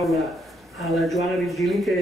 a la Joana Virgili que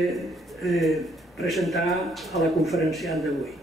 eh, presentarà a la conferenciant d'avui.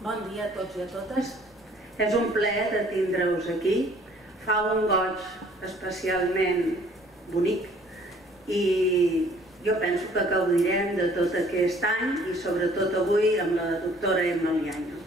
Bon dia a tots i a totes. És un plaer de tindre-us aquí. Fa un goig especialment bonic i jo penso que gaudirem de tot aquest any i sobretot avui amb la doctora Emma Lianyo.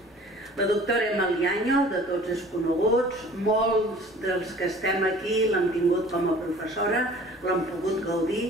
La doctora Emma Lianyo, de tots és coneguts, molts dels que estem aquí l'han tingut com a professora, l'han pogut gaudir.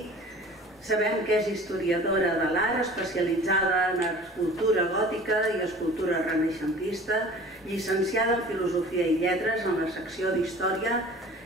Sabem que és historiadora de l'art, especialitzada en escultura gòtica i escultura renaixentista, llicenciada en Filosofia i Lletres en la secció d'Història,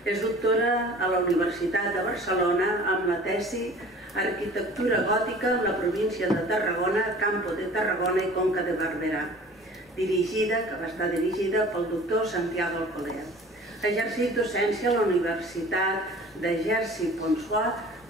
és doctora a la Universitat de Barcelona amb la tesi Arquitectura gòtica en la província de Tarragona, Campo de Tarragona i Conca de Barberà, dirigida, que va estar dirigida pel doctor Santiago Alcolea. Ha exercit docència a la Universitat de Jersey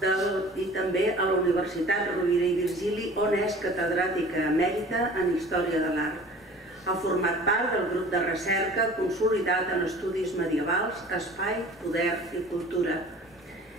del, i també a la Universitat Rovira i Virgili, on és catedràtica emèrita en Història de l'Art. Ha format part del grup de recerca consolidat en estudis medievals, espai, poder i cultura.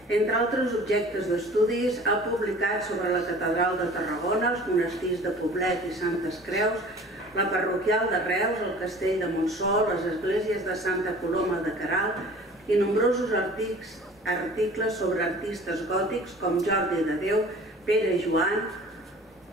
Entre altres objectes d'estudis, ha publicat sobre la Catedral de Tarragona, els monestirs de Poblet i Santes Creus, la parroquial de Reus, el castell de Montsol, les esglésies de Santa Coloma de Caral i nombrosos articles, sobre artistes gòtics com Jordi de Déu, Pere Joan,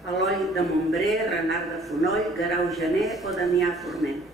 Eloi de Montbré, Renard de Fonoll, Garau Gené o Damià Forment.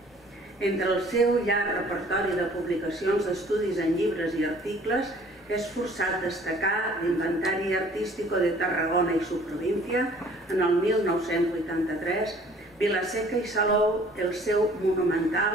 Entre el seu llarg repertori de publicacions d'estudis en llibres i articles, és forçat destacar l'Inventari Artístico de Tarragona i su província en el 1983, Vilaseca i Salou, el seu monumental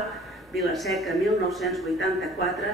Vilaseca 1984,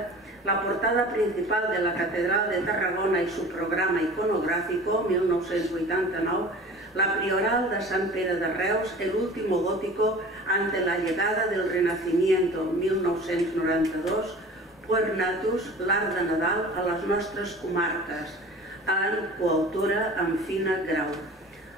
la portada principal de la Catedral de Tarragona i su programa iconográfico 1989, la Prioral de San Pere de Reus, el último gótico ante la llegada del Renacimiento 1992, Puernatus, l'art de Nadal a les nostres comarques, en coautora amb Fina Grau.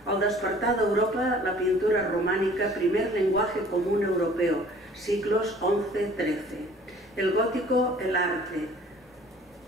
El despertar d'Europa, la pintura romànica, primer lenguaje común europeo, siglos XI-XIII. El gótico, el arte.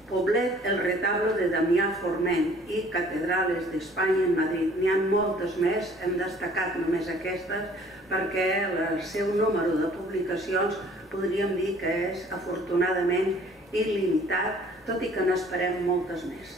Poblet, el retablo de Damià Forment i catedrales d'Espanya en Madrid. N'hi ha moltes més, hem destacat només aquestes perquè el seu número de publicacions podríem dir que és afortunadament il·limitat, tot i que n'esperem moltes més.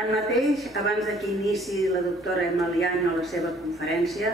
Tanmateix, abans que inici la doctora Emiliano la seva conferència,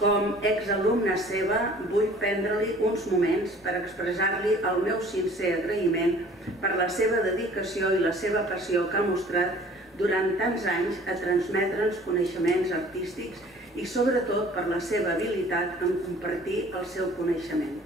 com exalumna seva, vull prendre-li uns moments per expressar-li el meu sincer agraïment per la seva dedicació i la seva passió que ha mostrat durant tants anys a transmetre'ns coneixements artístics i sobretot per la seva habilitat en compartir el seu coneixement.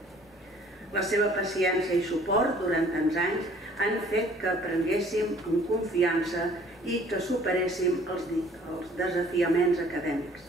La seva paciència i suport durant tants anys han fet que aprenguéssim amb confiança i que superéssim els, els desafiaments acadèmics.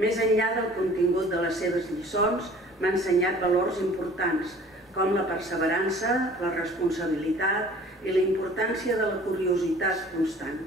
Més enllà del contingut de les seves lliçons, m'ha ensenyat valors importants, com la perseverança, la responsabilitat i la importància de la curiositat constant.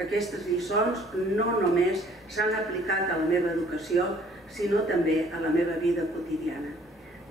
Aquestes lliçons no només s'han aplicat a la meva educació, sinó també a la meva vida quotidiana.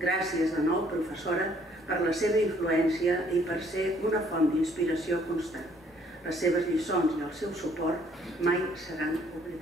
Gràcies de nou, professora, per la seva influència i per ser una font d'inspiració constant. Les seves lliçons i el seu suport mai seran oblidats.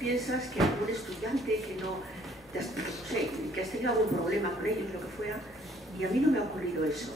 Piensas que algún estudiante que no, no sé, que has tenido algún problema con ellos, lo que fuera, y a mí no me ha ocurrido eso.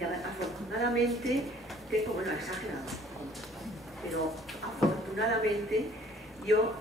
Y afortunadamente tengo, bueno, exagerado, pero afortunadamente yo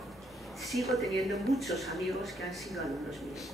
sigo teniendo muchos amigos que han sido alumnos míos.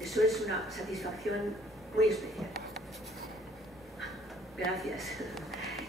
Eso es una satisfacción muy especial. Gracias.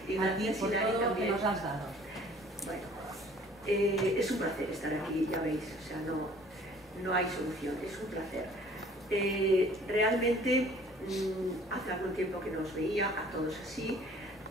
Y por todo también. que nos has dado. Bueno, eh, es un placer estar aquí, ya veis, o sea, no... no hay solución, es un placer. Eh, realmente mm, hace algún tiempo que no os veía a todos así,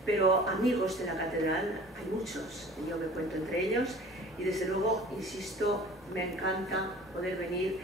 pero amigos de la catedral hay muchos, yo me cuento entre ellos y desde luego, insisto, me encanta poder venir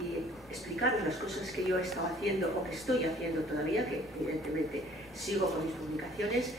y explicaros las cosas que yo he estado haciendo o que estoy haciendo todavía, que evidentemente sigo con mis publicaciones,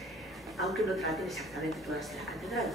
aunque no traten exactamente todas la catedral.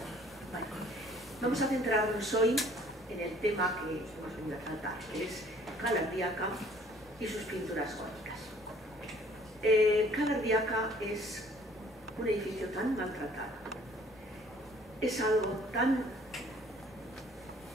Vamos a centrarnos hoy en el tema que hemos venido a tratar, que es Calardiaca y sus pinturas góticas. Eh, Calardiaca es un edificio tan maltratado, es algo tan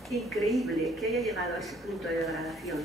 increíble que haya llegado a ese punto de degradación,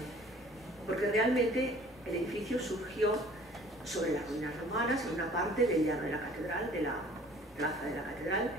porque realmente el edificio surgió sobre las ruinas romanas, en una parte del llano de la catedral, de la plaza de la catedral,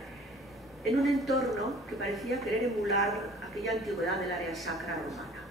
en un entorno que parecía querer emular aquella antigüedad del área sacra romana,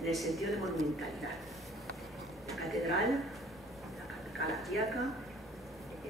en el sentido de monumentalidad. La catedral, la Cala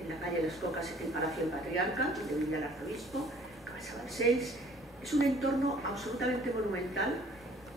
en la calle de las Cocas está el Palacio del Patriarca, donde vivía el arzobispo, Cabeza 6, es un entorno absolutamente monumental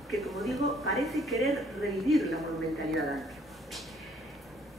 que, como digo, parece querer revivir la monumentalidad antigua.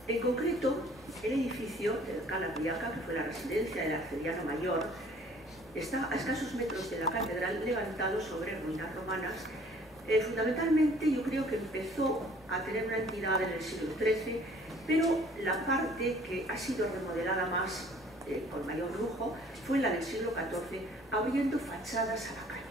En concreto, el edificio del Cala que fue la residencia del arcediano mayor, está a escasos metros de la catedral levantado sobre ruinas romanas. Eh, fundamentalmente yo creo que empezó a tener una entidad en el siglo XIII, pero la parte que ha sido remodelada más eh, con mayor lujo fue la del siglo XIV, abriendo fachadas a la calle.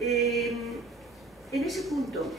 Em, en ese punto,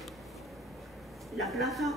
la plaza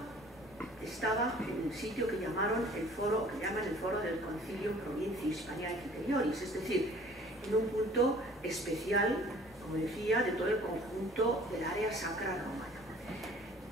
estaba en el sitio que llamaron el foro, que llaman el foro del Concilio Provincia Hispania Interioris, es decir, en un punto especial, como decía, de todo el conjunto del área sacra romana.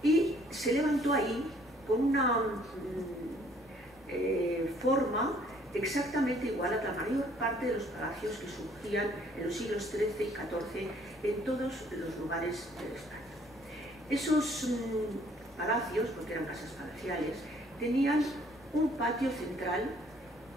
Y se levantó ahí con una mm, eh, forma exactamente igual a la mayor parte de los palacios que surgían en los siglos XIII y XIV en todos los lugares del Estado. Esos mm, palacios, porque eran casas palaciales, tenían un patio central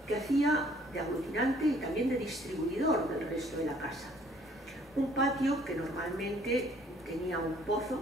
que hacía de aglutinante y también de distribuidor del resto de la casa. Un patio que normalmente tenía un pozo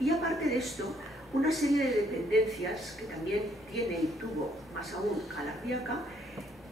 y aparte de esto, una serie de dependencias que también tiene y tuvo más aún Calardiaca,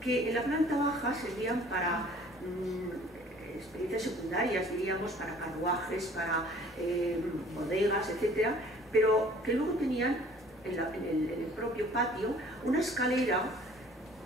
que en la planta baja servían para mm, experiencias secundarias, diríamos, para carruajes, para eh, bodegas, etc., pero que luego tenían en, el, propio patio una escalera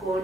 con,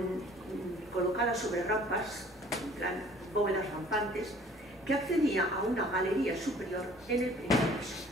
colocada sobre rampas, en bóvedas rampantes, que accedía a una galería superior en el primer piso.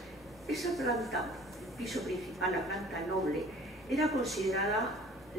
Esa planta, el piso principal, la planta noble, era considerada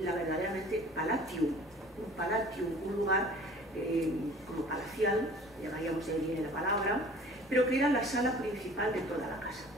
la verdaderamente palatium, un palatium, un lugar eh, como palacial, llamaríamos de viene la palabra, pero que era la sala principal de toda la casa.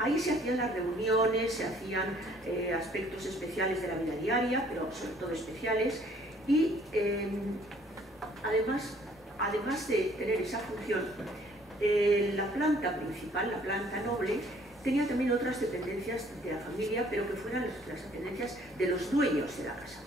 Ahí se hacían las reuniones, se hacían eh, aspectos especiales de la vida diaria, pero sobre todo especiales, y em, además, además de tener esa función, eh, la planta principal, la planta noble, tenía también otras dependencias de la familia, pero que fueran las dependencias de los dueños de la casa.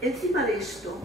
Encima de esto,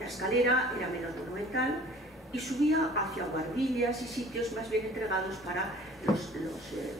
la escalera era menos monumental y subía hacia guardillas y sitios más bien entregados para los, eh,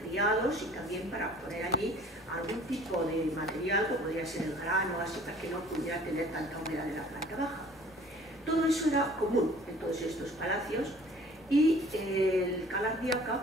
criados y también para poner allí algún tipo de material, como podría ser el grano, así para que no pudiera tener tanta humedad en la planta baja. Todo eso era común en todos estos palacios y el Calardiaca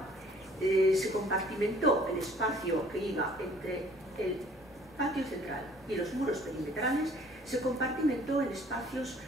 eh, se compartimentó el espacio que iba entre el patio central y los muros perimetrales se compartimentó en espacios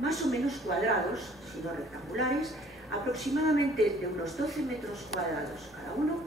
más o menos cuadrados, si no rectangulares, aproximadamente de unos 12 metros cuadrados cada uno,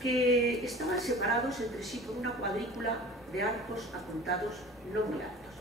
que estaban separados entre sí por una cuadrícula de arcos apuntados no muy altos.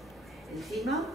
Encima,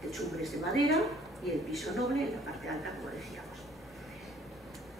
techumbres de madera y el piso noble en la parte alta, como decíamos.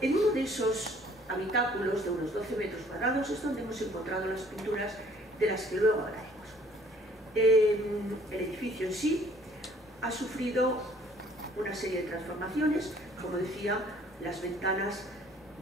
En uno de esos habitáculos de unos 12 metros cuadrados es donde hemos encontrado las pinturas de las que luego hablaré el edificio en sí ha sufrido una serie de transformaciones, como decía, las ventanas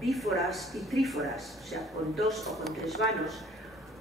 bíforas y tríforas, o sea, con dos o con tres vanos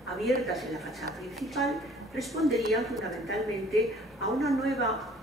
abiertas en la fachada principal, responderían fundamentalmente a una nueva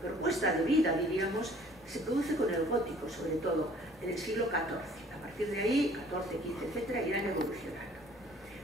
propuesta de vida, diríamos, se produce con el gótico, sobre todo, en el siglo XIV. A partir de ahí, XIV, XV, etcétera, irán evolucionando.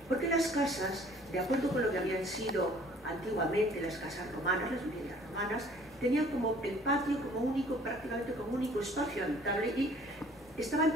Porque las casas, de acuerdo con lo que habían sido antiguamente las casas romanas, las viviendas romanas, tenían como el patio como único, prácticamente como único espacio habitable y estaban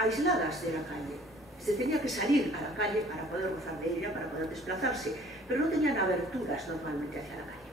aisladas de la calle. Se tenía que salir a la calle para poder gozar de ella, para poder desplazarse, pero no tenían aberturas normalmente hacia la calle.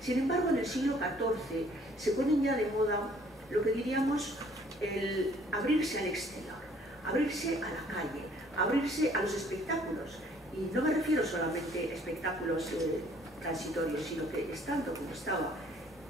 Sin embargo, en el siglo XIV se ponen ya de moda lo que diríamos el abrirse al exterior, abrirse a la calle, abrirse a los espectáculos. Y no me refiero solamente a espectáculos eh, transitorios, sino que estando como estaba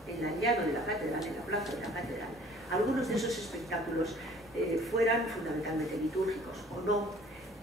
en el llano de la catedral, en la plaza de la catedral, algunos de esos espectáculos eh, fueran fundamentalmente litúrgicos o no,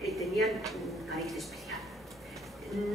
eh, tenían un cariz especial.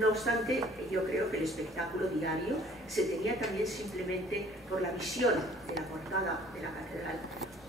No obstante, yo creo que el espectáculo diario se tenía también simplemente por la visión de la portada de la catedral,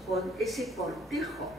con ese cortejo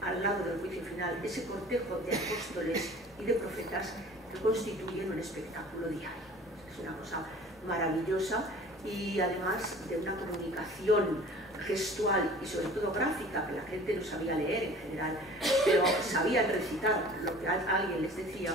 al lado del juicio final, ese cortejo de apóstoles y de profetas que constituyen un espectáculo diario. Es una cosa maravillosa y además de una comunicación gestual y sobre todo gráfica, que la gente no sabía leer en general, pero sabía recitar lo que alguien les decía,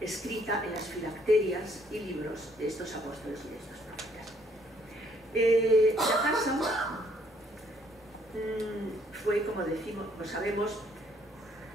escrita en las filacterias y libros de estos apóstoles y de estos profetas. Eh, la casa mm, fue, como decimos, como sabemos,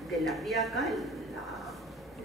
de la Ardiaca,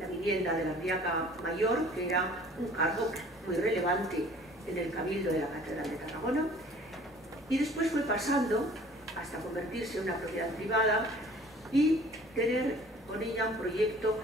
la, vivienda de la Ardiaca Mayor, que era un cargo muy relevante en el cabildo de la Catedral de Tarragona, y después fue pasando hasta convertirse en una propiedad privada y tener con ella un proyecto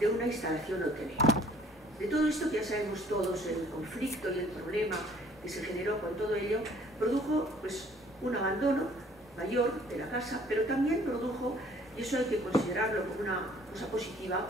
de una instalación hotelera. De todo esto que ya sabemos todos, el conflicto y el problema que se generó con todo ello, produjo pues, un abandono mayor de la casa, pero también produjo, y eso hay que considerarlo como una cosa positiva,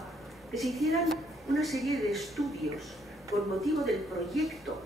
que se hicieran una serie de estudios con motivo del proyecto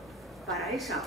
para esa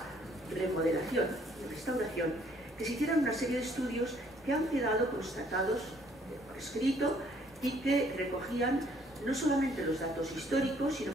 remodelación y restauración, que se hicieran una serie de estudios que han quedado constatados por escrito y que recogían no solamente los datos históricos, sino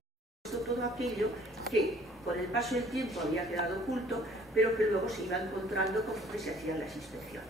todo aquello que con el paso del tiempo había quedado oculto, pero que luego se iba encontrando conforme se hacían las inspecciones.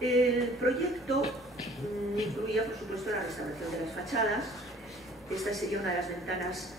El proyecto mm, incluía, por supuesto, la restauración de las fachadas. Esta sería una de las ventanas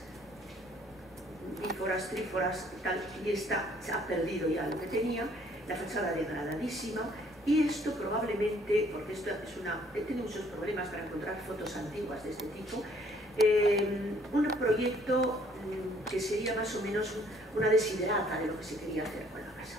tríforas y tal, y esta se ha perdido ya lo que tenía. La fachada degradadísima, y esto probablemente, porque esto es una, he tenido muchos problemas para encontrar fotos antiguas de este tipo, eh, un proyecto mm, que sería más o menos una desiderata de lo que se quería hacer con la casa.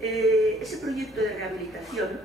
Eh, ese proyecto de rehabilitación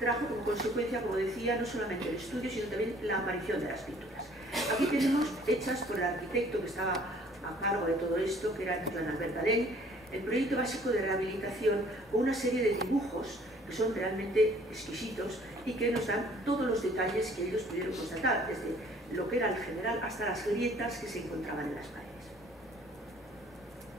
trajo como consecuencia, como decía, no solamente el estudio, sino también la aparición de las pinturas. Aquí tenemos, hechas por el arquitecto que estaba a cargo de todo esto, que era Joan Albert Galén, el proyecto básico de rehabilitación con una serie de dibujos que son realmente exquisitos y que nos dan todos los detalles que ellos pudieron constatar, desde lo que era el general hasta las grietas que se encontraban en las paredes.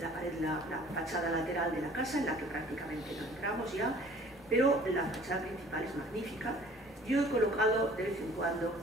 La, pared, la, fachada lateral de la casa, en la que prácticamente no entramos ya, pero la fachada principal es magnífica. Yo he colocado de vez en cuando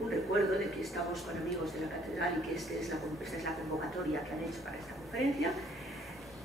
un recuerdo de que estamos con amigos de la catedral y que este es la, esta es la convocatoria que han hecho para esta conferencia,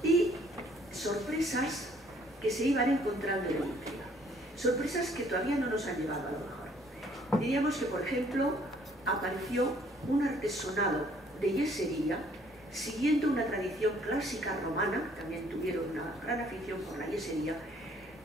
y sorpresas que se iban encontrando en el interior. Sorpresas que todavía no nos han llevado a lo mejor. Diríamos que, por ejemplo, apareció un artesonado de yesería siguiendo una tradición clásica romana, también tuvieron una gran afición por la yesería,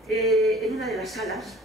eh, en una de las salas,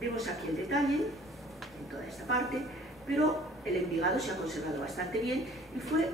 vemos aquí el detalle, en toda esta parte, pero el envigado se ha conservado bastante bien y fue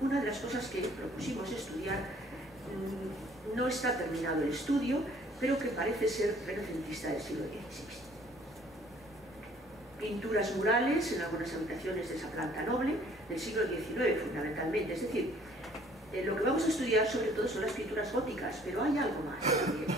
una de las cosas que propusimos estudiar mm, no está terminado el estudio, pero que parece ser renacentista del siglo XVI. Pinturas murales en algunas habitaciones de esa planta noble, del siglo XIX fundamentalmente, es decir, eh, lo que vamos a estudiar sobre todo son las pinturas góticas, pero hay algo más también.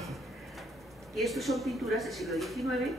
Y estas son pinturas del siglo XIX,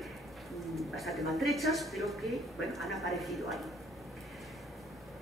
bastante maltrechas, pero que bueno, han aparecido ahí.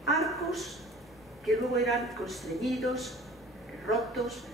Arcos que luego eran constreñidos, rotos,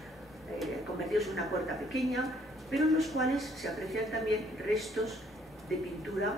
eh, convertidos en una puerta pequeña, pero en los cuales se aprecian también restos de pintura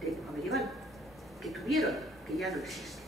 de época medieval, que tuvieron, que ya no existen.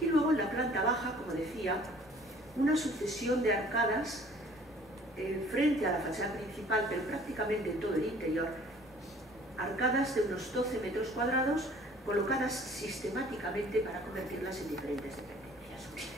Y luego en la planta baja, como decía, una sucesión de arcadas eh, frente a la fachada principal, pero prácticamente en todo el interior, arcadas de unos 12 metros cuadrados colocadas sistemáticamente para convertirlas en diferentes dependencias.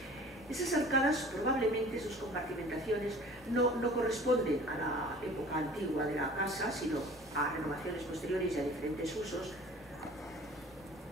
Esas arcadas, probablemente sus compartimentaciones, no, no corresponden a la época antigua de la casa, sino a renovaciones posteriores y a diferentes usos,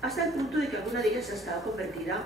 hasta el punto de que alguna de ellas ha estado convertida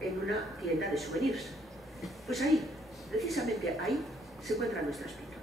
en una tienda de souvenirs. Pues ahí, precisamente ahí, se encuentran nuestras pinturas.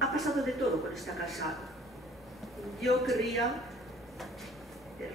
Ha pasado de todo con esta casa. Yo querría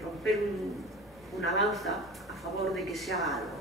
romper una lanza a favor de que se haga algo.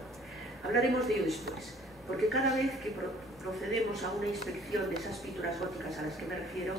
Hablaremos de ello después, porque cada vez que procedemos a una inspección de esas pinturas góticas a las que me refiero,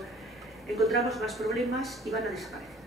encontramos más problemas y van a desaparecer.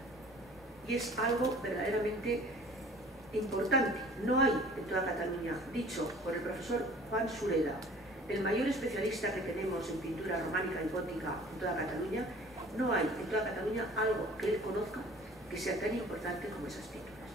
Y es algo verdaderamente importante. No hay en toda Cataluña, dicho por el profesor Juan Sureda, el mayor especialista que tenemos en pintura románica y gótica en toda Cataluña, no hay en toda Cataluña algo que él conozca que sea tan importante como esas pinturas.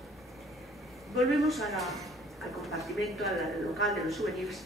Volvemos al compartimento, al local de los souvenirs,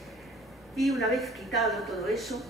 y una vez quitado todo eso,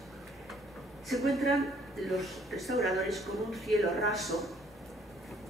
se encuentran los restauradores con un cielo raso,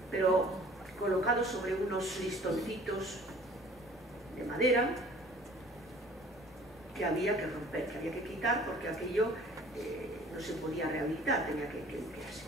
pero colocado sobre unos listoncitos de madera que había que romper, que había que quitar porque aquello eh, no se podía rehabilitar, tenía que, que limpiarse.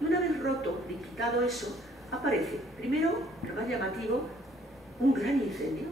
Y una vez roto y quitado eso, aparece, primero, lo más llamativo, un gran incendio.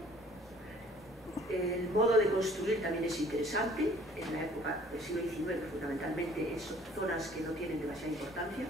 El modo de construir también es interesante, en la época del siglo XIX fundamentalmente son zonas que no tienen demasiada importancia,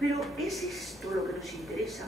pero es esto lo que nos interesa,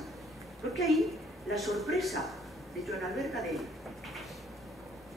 porque ahí la sorpresa de Joan Albert Cadell,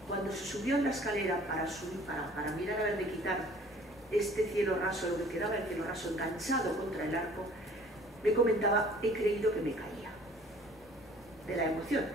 cuando se subió en la escalera para, subir, para, mirar a ver de quitar este cielo raso, lo que quedaba el cielo raso enganchado contra el arco, me comentaba, he creído que me caía de la emoción,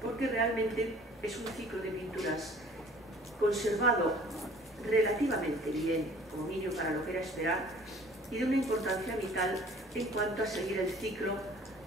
porque realmente es un ciclo de pinturas conservado relativamente bien, como niño para lo que era esperar, y de una importancia vital en cuanto a seguir el ciclo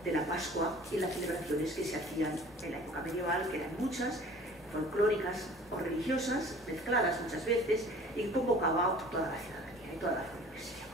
de la Pascua y las celebraciones que se hacían en la época medieval, que eran muchas, folclóricas o religiosas, mezcladas muchas veces, y convocaba toda la ciudadanía y toda la iglesia.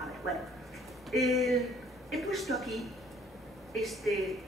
A ver, bueno, eh, he puesto aquí este,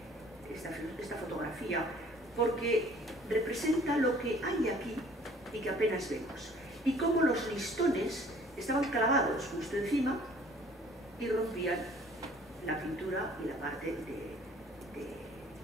esta, esta fotografía porque representa lo que hay aquí y que apenas vemos y cómo los listones estaban clavados justo encima y rompían la pintura y la parte de,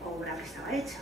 obra que estaba hecha.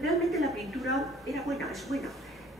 Realmente la pintura era buena, es buena.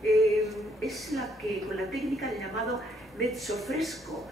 Eh, es la que, con la técnica del llamado mezzo fresco,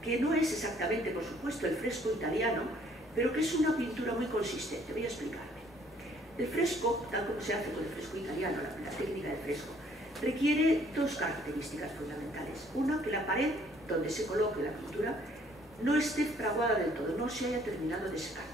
que no es exactamente, por supuesto, el fresco italiano, pero que es una pintura muy consistente. Voy a explicarme. El fresco, tal como se hace con el fresco italiano, la técnica del fresco, requiere dos características fundamentales. Una, que la pared donde se coloque la pintura no esté fraguada del todo, no se haya terminado de secar.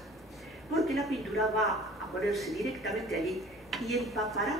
Porque la pintura va ponerse directamente allí y empapará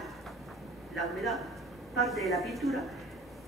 la humedad, parte de la pintura,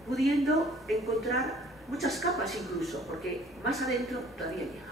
pudiendo encontrar muchas capas incluso, porque más adentro todavía llega.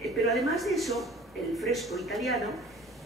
Eh, pero además de eso, el fresco italiano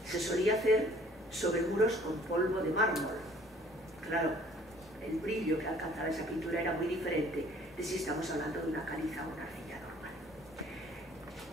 se solía hacer sobre muros con polvo de mármol, claro, el brillo que alcanzaba esa pintura era muy diferente de si estamos hablando de una caliza o una.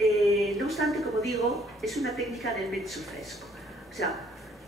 Eh, no obstante, como digo, es una técnica del mezzo fresco. O sea,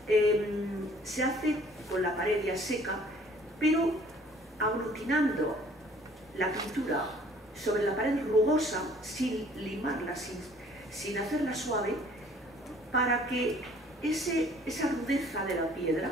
em, se hace con la pared ya seca, pero aglutinando la pintura sobre la pared rugosa, sin limarla, sin, sin hacerla suave, para que ese, esa rudeza de la piedra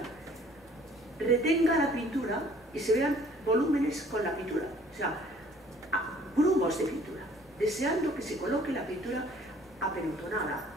retenga la pintura y se vean volúmenes con la pintura, o sea, grumos de pintura, deseando que se coloque la pintura apentonada,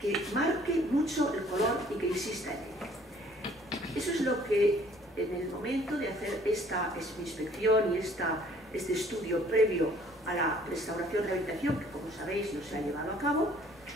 que marque mucho el color y que insista en él. Eso es lo que en el momento de hacer esta inspección y esta, este estudio previo a la restauración-rehabilitación, que como sabéis no se ha llevado a cabo,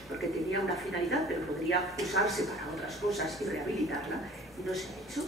porque tenía una finalidad, pero podría usarse para otras cosas y rehabilitarla, y no se ha hecho,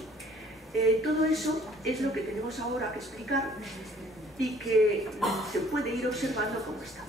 eh, todo eso es lo que tenemos ahora que explicar y que se puede ir observando cómo está.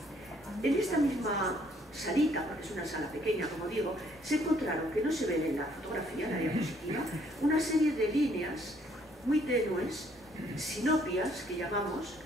En esta misma salita, porque es una sala pequeña, como digo, se encontraron que no se ven en la fotografía, en la diapositiva, una serie de líneas muy tenues, sinopias, que llamamos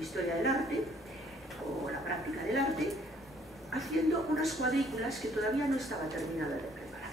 historia del arte, o la práctica del arte, haciendo unas cuadrículas que todavía no estaba terminada de preparar.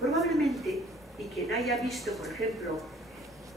Probablemente, y quien haya visto, por ejemplo,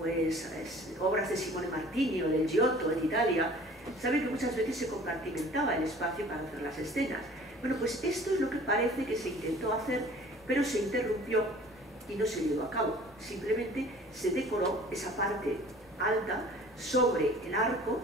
pues, obras de Simone Martini o del Giotto en Italia, sabe que muchas veces se compartimentaba el espacio para hacer las escenas. Bueno, pues esto es lo que parece que se intentó hacer, pero se interrumpió y no se llevó a cabo. Simplemente se decoró esa parte alta sobre el arco,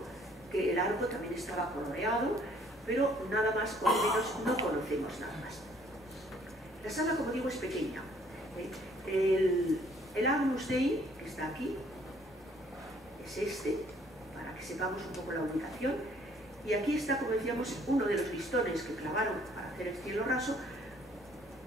que el arco también estaba coloreado, pero nada más o menos no conocemos nada más. La sala, como digo, es pequeña. ¿eh? El, el Agnus Dei, que está aquí, es este, para que sepamos un poco la ubicación, y aquí está, como decíamos, uno de los listones que clavaron para hacer el cielo raso,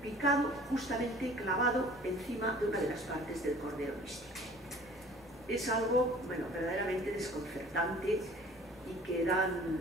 picado, justamente clavado encima de una de las partes del cordero místico. Es algo, bueno, verdaderamente desconcertante y que dan,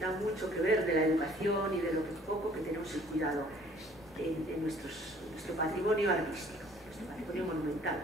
da mucho que ver de la educación y de lo poco que tenemos el cuidado en, nuestro patrimonio artístico, nuestro patrimonio monumental.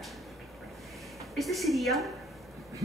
Este sería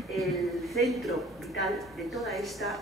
el centro vital de toda esta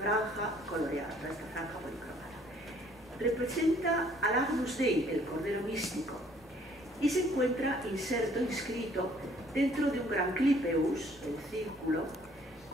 franja coloreada, toda esta franja policromada. Representa al Agnus Dei, el Cordero Místico, y se encuentra inserto, inscrito, dentro de un gran clipeus, el círculo,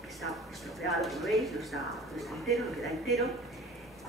que está estropeado, como veis, no está, no está entero, no queda entero,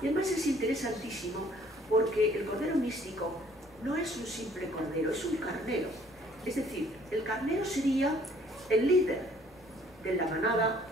y además es interesantísimo porque el Cordero Místico no es un simple cordero, es un carnero. Es decir, el carnero sería el líder de la manada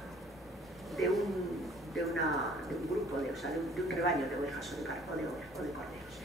de un, de una, de un grupo, de, o sea, de, un, de, un, rebaño de ovejas o de, o de, o de corderos.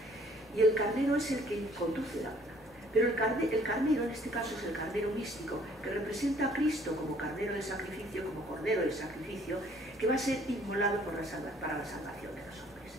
Y el carnero es el que conduce la manada. Pero el, carne, el, carnero, en este caso, es el carnero místico, que representa a Cristo como carnero de sacrificio, como cordero de sacrificio, que va a ser inmolado por la para la salvación de los hombres.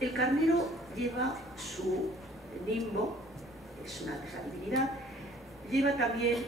El carnero lleva su nimbo, es una esa divinidad, lleva también,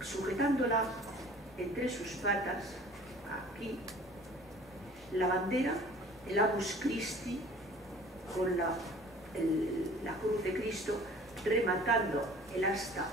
sujetándola entre sus patas, aquí, la bandera, el Amus Christi, con la, la cruz de Cristo, rematando el asta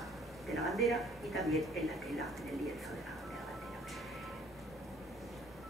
de la bandera y también en la tela, en el lienzo de la bandera.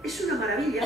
Es una maravilla,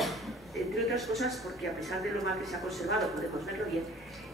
entre otras cosas, porque a pesar de lo mal que se ha conservado, podemos verlo bien,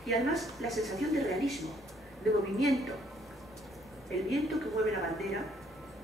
y además la sensación de realismo, de movimiento. El viento que mueve la bandera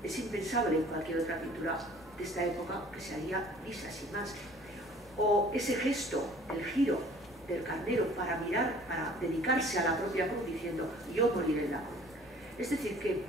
es impensable en cualquier otra pintura de esta época que se haría lisa sin más. O ese gesto, el giro del carnero para mirar, para dedicarse a la propia cruz diciendo yo moriré en la cruz. Es decir, que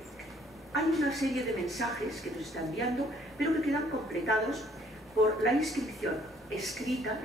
hay una serie de mensajes que nos está enviando, pero que quedan completados por la inscripción escrita,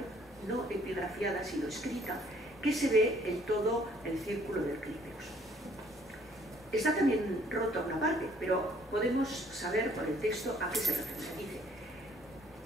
no epigrafiada, sino escrita, que se ve en todo el círculo del Clípeus. Está también roto una parte, pero podemos saber por el texto a qué se refiere. Dice,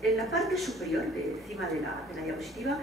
en la parte superior, de encima de la, diapositiva,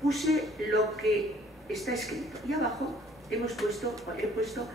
puse lo que está escrito y abajo hemos puesto, he puesto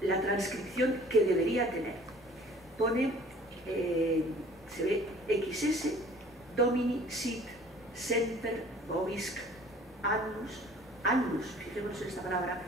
la transcripción que debería tener. Pone, eh, se ve XS, Domini Sit Semper Bobisc Annus annus, fijémonos en esta palabra,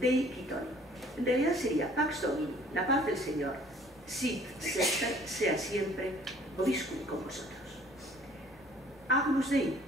Dei Quitori. En realidad sería Pax Domini, la paz del Señor, sit semper, sea siempre, obiscum con vosotros. Agnus Dei,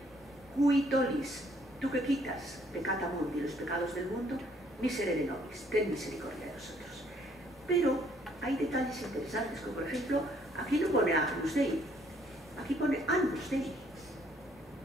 cui tolis, tú que quitas pecata mundi, los pecados del mundo, miserere nobis, ten misericordia de nosotros. Pero hay detalles interesantes, como por ejemplo, aquí no pone Agnus Dei, aquí pone Annus Dei.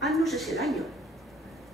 Annus es el año.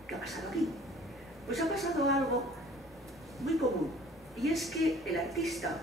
¿Qué ha pasado aquí? Pues ha pasado algo muy común, y es que el artista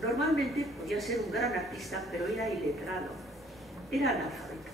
normalmente podía ser un gran artista, pero era iletrado, era analfabeto.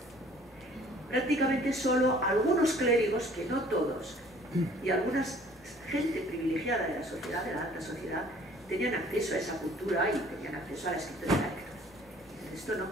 Prácticamente solo algunos clérigos, que no todos, y algunas gente privilegiada de la sociedad, de la alta sociedad, tenían acceso a esa cultura y tenían acceso a la escritura de. Esto no.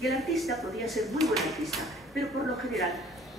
Y el artista podía ser muy buen artista, pero por lo general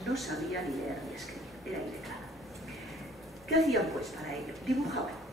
no sabía ni leer ni escribir, era iletrado. ¿Qué hacían pues para ello? Dibujaban.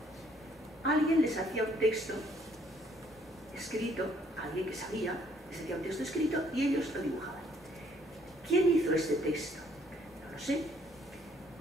Alguien les hacía un texto escrito, alguien que sabía, les hacía un texto escrito y ellos lo dibujaban. ¿Quién hizo este texto? No lo sé,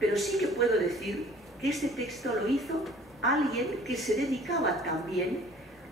pero sí que puedo decir que este texto lo hizo alguien que se dedicaba también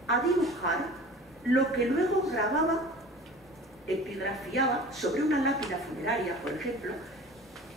a dibujar lo que luego grababa, epigrafiaba sobre una lápida funeraria, por ejemplo,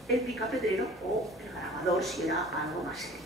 el picapedrero o el grabador, si era algo más serio.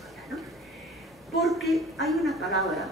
Porque hay una palabra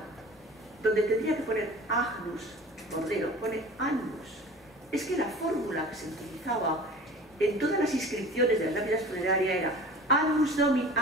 donde tendría que poner agnus, cordero, pone annus. Es que la fórmula que se utilizaba en todas las inscripciones de las lápidas funerarias era annus domini,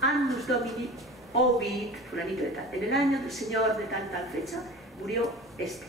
annus domini Ovid, fulanito de tal. En el año del Señor de tal tal fecha murió este.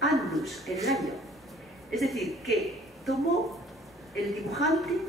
Annus, en el año. Es decir, que tomó el dibujante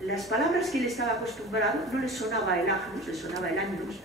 las palabras que él estaba acostumbrado, no le sonaba el agnus, le sonaba el annus,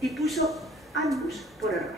y puso annus por error.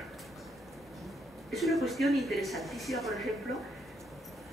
Es una cuestión interesantísima, por ejemplo,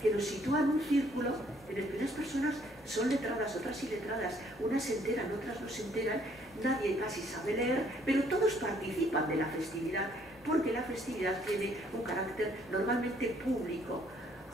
que nos sitúa en un círculo en el que unas personas son letradas, otras iletradas, unas se enteran, otras no se enteran, nadie casi sabe leer, pero todos participan de la festividad, porque la festividad tiene un carácter normalmente público,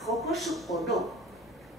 jocoso o no,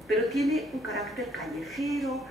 pero tiene un carácter callejero,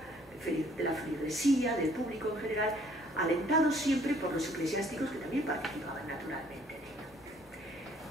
de la feligresía, del público en general, alentado siempre por los eclesiásticos que también participaban naturalmente en ella.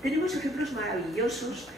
Tenemos ejemplos maravillosos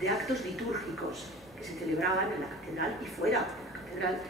de actos litúrgicos que se celebraban en la catedral y fuera de la catedral,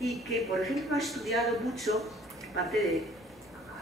y que, por ejemplo, ha estudiado mucho parte de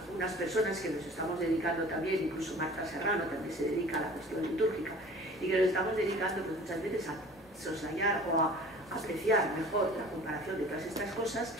algunas personas que nos estamos dedicando también, incluso Marta Serrano también se dedica a la cuestión litúrgica, y que nos estamos dedicando pues, muchas veces a soslayar o a apreciar mejor la comparación de todas estas cosas,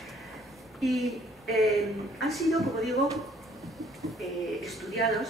y eh, han sido, como digo, eh, estudiados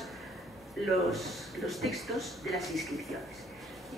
los, los textos de las inscripciones.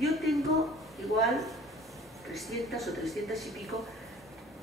Yo tengo igual 300 o 300 y pico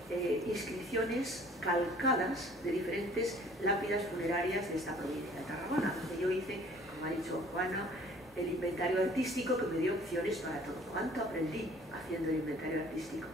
eh, inscripciones calcadas de diferentes lápidas funerarias de esta provincia de Tarragona, donde yo hice, como ha dicho Juana, el inventario artístico que me dio opciones para todo. ¿Cuánto aprendí haciendo el inventario artístico?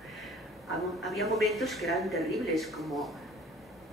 Había momentos que eran terribles, como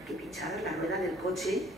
que pincharan la rueda del coche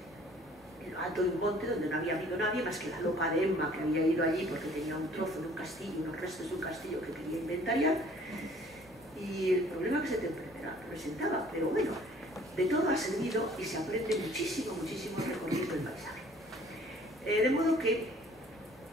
en lo alto de un monte donde no había habido nadie más que la lopa de Emma que había ido allí porque tenía un trozo de un castillo, unos restos de un castillo que quería inventariar. Y el problema que se te presentaba, pero bueno, de todo ha servido y se aprende muchísimo, muchísimo recorriendo el paisaje. Eh, de modo que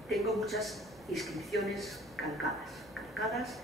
tengo muchas inscripciones calcadas, calcadas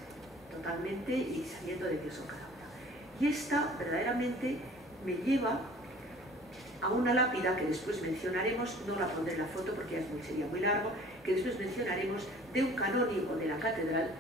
totalmente y sabiendo de qué son cada una. Y esta verdaderamente me lleva a una lápida que después mencionaremos, no la pondré en la foto porque sería muy largo, que después mencionaremos de un canónigo de la catedral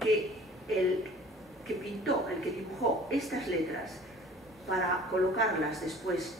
que el que pintó, el que dibujó estas letras para colocarlas después,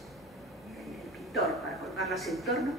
el pintor, para colocarlas en torno,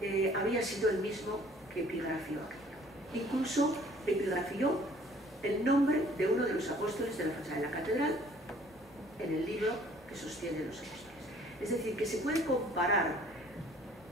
eh, había sido el mismo que epigrafió. Incluso epigrafió el nombre de uno de los apóstoles de la fachada de la catedral en el libro que sostiene los apóstoles. Es decir, que se puede comparar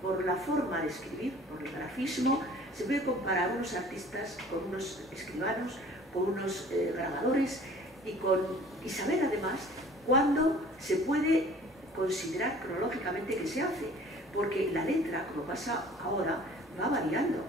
por la forma de escribir, por el grafismo, se puede comparar unos artistas con unos escribanos, con unos eh, grabadores y, con, y saber además cuándo se puede considerar cronológicamente que se hace, porque la letra, como pasa ahora, va variando.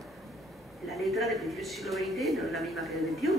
La letra del principio del siglo XX no es la misma que del XXI,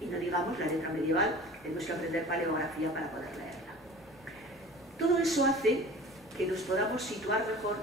y no digamos la letra medieval, tenemos que aprender paleografía para poder leerla. Todo eso hace que nos podamos situar mejor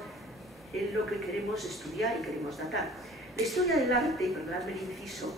en lo que queremos estudiar y queremos datar. La historia del arte, perdonadme el inciso,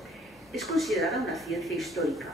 es considerada una ciencia histórica.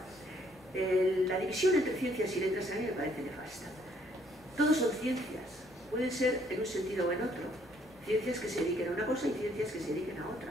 la división entre ciencias y letras a mí me parece nefasta. Todos son ciencias, pueden ser en un sentido o en otro. Ciencias que se dediquen a una cosa y ciencias que se dediquen a otra.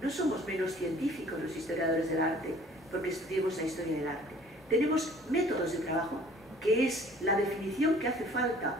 No somos menos científicos los historiadores del arte porque estudiemos la historia del arte. Tenemos métodos de trabajo, que es la definición que hace falta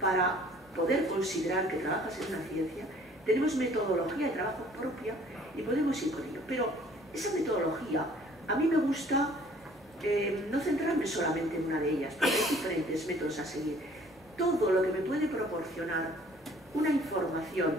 para poder considerar que trabajas en una ciencia. Tenemos metodología de trabajo propia y podemos ir con ello. Pero esa metodología, a mí me gusta eh, no centrarme solamente en una de ellas, porque hay diferentes métodos a seguir. Todo lo que me puede proporcionar una información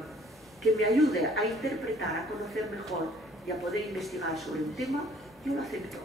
que me ayude a interpretar, a conocer mejor y a poder investigar sobre un tema, yo lo acepto.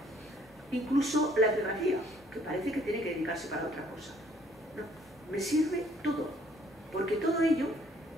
Incluso la epigrafía, que parece que tiene que dedicarse para otra cosa. No, me sirve todo, porque todo ello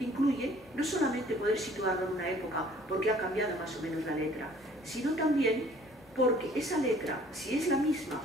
incluye no solamente poder situarlo en una época porque ha cambiado más o menos la letra, sino también porque esa letra, si es la misma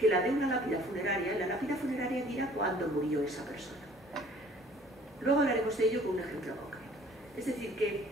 que la de una lápida funeraria. La lápida funeraria dirá cuándo murió esa persona. Luego hablaremos de ello con un ejemplo concreto. Es decir, que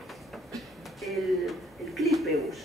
el, el Clipeus,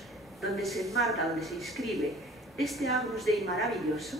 donde se enmarca, donde se inscribe este Agnus Dei maravilloso,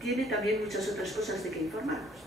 tiene también muchas otras cosas de que informarnos.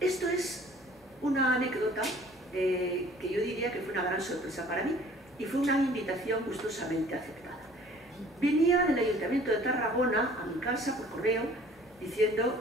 Esto es una anécdota eh, que yo diría que fue una gran sorpresa para mí y fue una invitación gustosamente aceptada. Venía del Ayuntamiento de Tarragona a mi casa por correo diciendo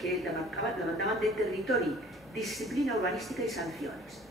que la mandaban de territorio, disciplina urbanística y sanciones.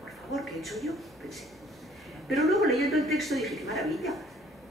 Por favor, ¿qué he hecho yo? Pensé. Pero luego leyendo el texto dije, maravilla.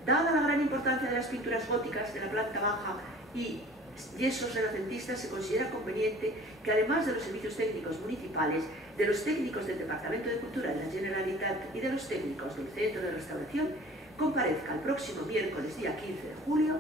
Dada la gran importancia de las pinturas góticas de la planta baja y yesos renacentistas, se considera conveniente que además de los servicios técnicos municipales, de los técnicos del Departamento de Cultura de la Generalitat y de los técnicos del Centro de Restauración, comparezca el próximo miércoles día 15 de julio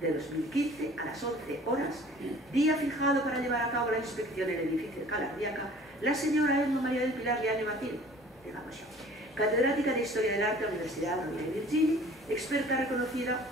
de 2015 a las 11 horas, día fijado para llevar a cabo la inspección en el edificio de Calardiaca, la señora Edna María del Pilar Leaño Martín, digamos yo, catedrática de Historia del Arte de la Universidad de Virginia, experta reconocida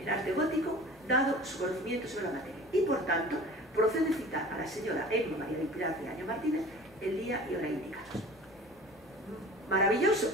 en arte gótico, dado su conocimiento sobre la materia. Y por tanto, procede citar a la señora Emma María del Pilar Leaño Martínez el día y hora indicados. Maravilloso,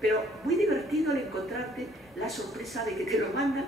pero muy divertido al encontrarte la sorpresa de que te lo mandan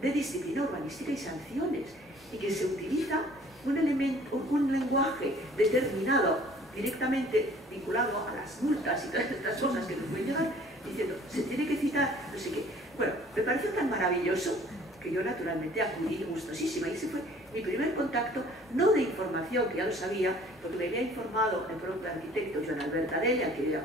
de disciplina urbanística y sanciones y que se utiliza un, elemento, un lenguaje determinado directamente vinculado a las multas y todas estas cosas que nos pueden llegar, diciendo, se tiene que citar, no sé qué. Bueno, me pareció tan maravilloso que yo naturalmente acudí gustosísima y ese fue mi primer contacto, no de información, que ya lo sabía, porque me había informado el propio arquitecto Joan Albert Adele, que yo ya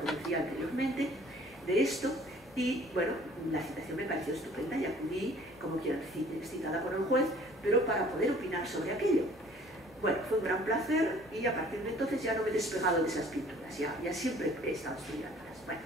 conocía anteriormente, de esto, y bueno, la citación me pareció estupenda y acudí como quien citada por el juez, pero para poder opinar sobre aquello. Bueno, fue un gran placer y a partir de entonces ya no me he despegado de esas pinturas, ya, siempre he estado estudiándolas. Bueno,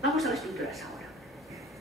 vamos a las pinturas ahora.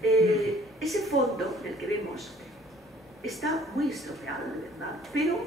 Eh, ese fondo del que vemos está muy estropeado, de verdad, pero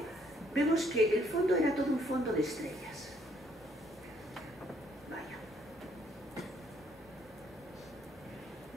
vemos que el fondo era todo un fondo de estrellas. Vaya.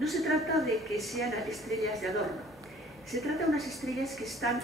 No se trata de que sean estrellas de adorno, se trata de unas estrellas que están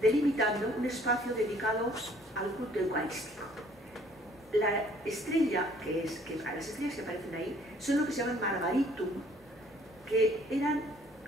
delimitando un espacio dedicado al culto eucarístico. La estrella que es, que las estrellas que aparecen ahí son lo que se llaman margaritum, que eran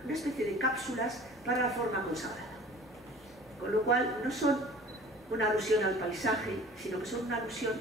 una especie de cápsulas para la forma consagrada. Con lo cual no son una alusión al paisaje, sino que son una alusión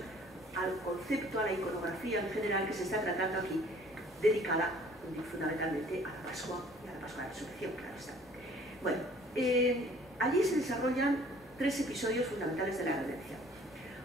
al concepto, a la iconografía en general que se está tratando aquí, dedicada fundamentalmente a la Pascua y a la Pascua de la Resurrección, claro está. Bueno, eh, allí se desarrollan tres episodios fundamentales de la redención.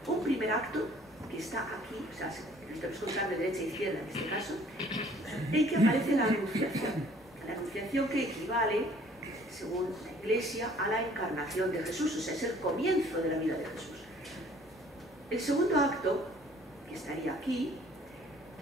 Un primer acto, que está aquí, o sea, tenemos que contar de derecha a izquierda en este caso, en que aparece la anunciación. La anunciación que equivale, según la Iglesia, a la encarnación de Jesús, o sea, es el comienzo de la vida de Jesús. El segundo acto, que estaría aquí,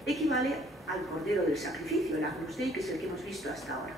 equivale al Cordero del Sacrificio, el Agnus Dei, que es el que hemos visto hasta ahora.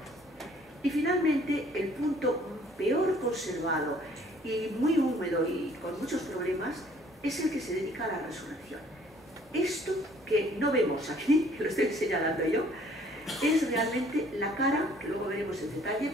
Y finalmente, el punto peor conservado y muy húmedo y con muchos problemas es el que se dedica a la resurrección. Esto que no vemos aquí, que lo estoy señalando yo, es realmente la cara, que luego veremos en detalle,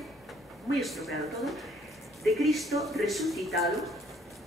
muy estropeado todo, de Cristo resucitado,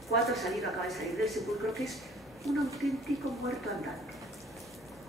cuando ha salido, acaba de salir del sepulcro, que es un auténtico muerto andante.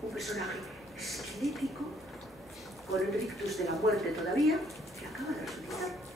Un personaje esquelético, con el rictus de la muerte todavía, que acaba de resucitar.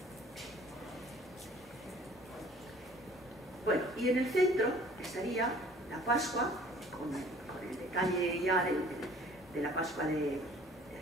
Bueno, y en el centro estaría la Pascua, con calle ya de, la Pascua de,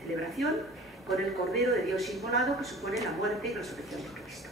celebración, con el Cordero de Dios inmolado que supone la muerte y resurrección de Cristo.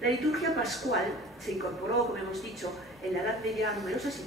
La liturgia pascual se incorporó, como hemos dicho, en la Edad Media a numerosas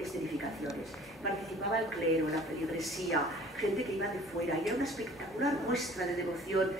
escenificaciones. Participaba el clero, la feligresía, gente que iba de fuera, y era una espectacular muestra de devoción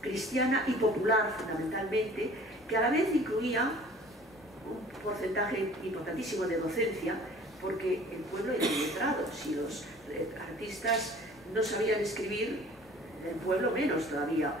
cristiana y popular fundamentalmente, que a la vez incluía un porcentaje importantísimo de docencia porque el pueblo era iletrado. Si los eh, artistas no sabían escribir, el pueblo menos todavía.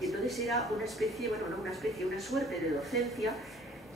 Y entonces era una especie, bueno, no una especie, una suerte de docencia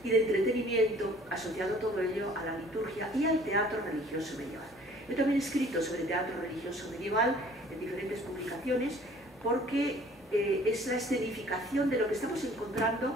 y de entretenimiento asociado todo ello a la liturgia y al teatro religioso medieval. Yo también he escrito sobre teatro religioso medieval en diferentes publicaciones porque eh, es la escenificación de lo que estamos encontrando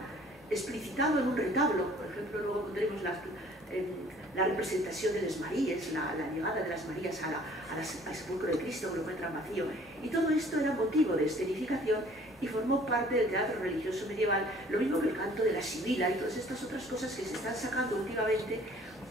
explicitado en un retablo. Ejemplo, luego pondremos la, la representación de las Marías, la, llegada de las Marías a al sepulcro de Cristo que lo encuentran vacío. Y todo esto era motivo de escenificación y formó parte del teatro religioso medieval, lo mismo que el canto de la Sibila y todas estas otras cosas que se están sacando últimamente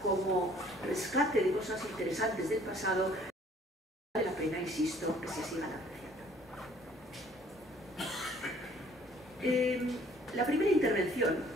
como rescate de cosas interesantes del pasado, vale la pena, insisto, que se sigan apreciando. Em, la primera intervención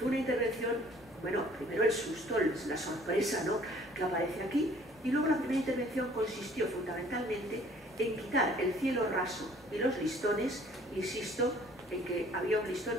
fue una intervención, bueno, primero el susto, la sorpresa ¿no? que aparece aquí, y luego la primera intervención consistió fundamentalmente en quitar el cielo raso y los listones, insisto, en que había un listón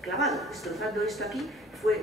clavado, destrozando esto aquí, fue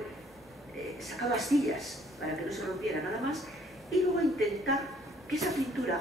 eh, sacar astillas para que no se rompiera nada más, y luego intentar que esa pintura,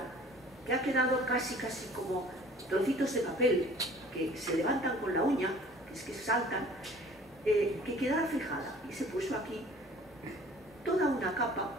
que ha quedado casi casi como trocitos de papel que se levantan con la uña, que es que saltan, eh, que quedara fijada. Y se puso aquí toda una capa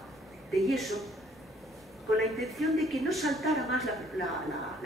de yeso con la intención de que no saltara más la,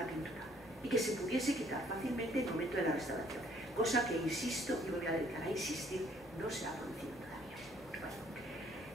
pintura y que se pudiese quitar fácilmente en el momento de la restauración. Cosa que, insisto, y voy a dedicar a insistir, no se ha producido todavía.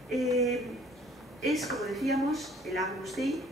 Eh, es, como decíamos, el Agnus Dei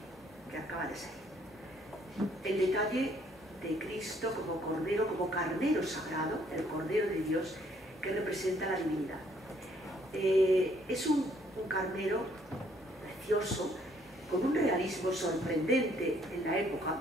que acaba de salir. El detalle de Cristo como Cordero, como Carnero Sagrado, el Cordero de Dios, que representa la divinidad. Eh, es un, carnero precioso, con un realismo sorprendente en la época,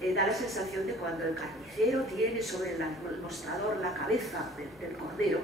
eh, da la sensación de cuando el carnicero tiene sobre el mostrador la cabeza del, cordero,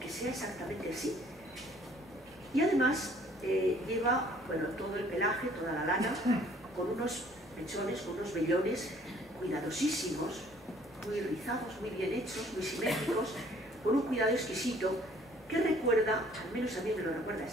que sea exactamente así. Y además eh, lleva bueno, todo el pelaje, toda la lana, con unos mechones, con unos vellones cuidadosísimos, muy rizados, muy bien hechos, muy simétricos, con un cuidado exquisito que recuerda, al menos a mí me lo recuerda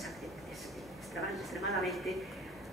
extremadamente,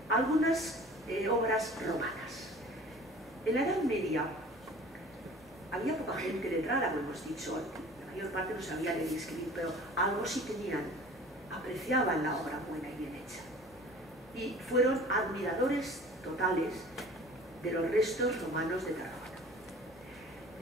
algunas eh, obras romanas. En la Edad Media había poca gente letrada, como hemos dicho, la mayor parte no sabía leer y escribir, pero algo sí tenían, apreciaban la obra buena y bien hecha. Y fueron admiradores totales de los restos romanos de Tarragona.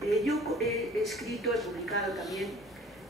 Eh, yo he escrito, he publicado también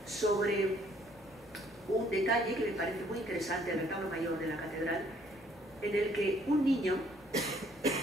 sobre un detalle que me parece muy interesante del retablo mayor de la catedral, en el que un niño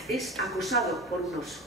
es acosado por un oso.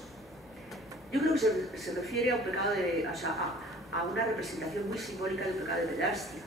Yo creo que se, refiere a un pecado de, o a, una representación muy simbólica del pecado de pederastia.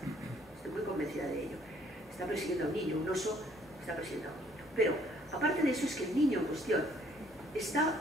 Estoy muy convencida de ello. Está persiguiendo a un niño, un oso está persiguiendo a un niño. Pero, aparte de eso, es que el niño en cuestión está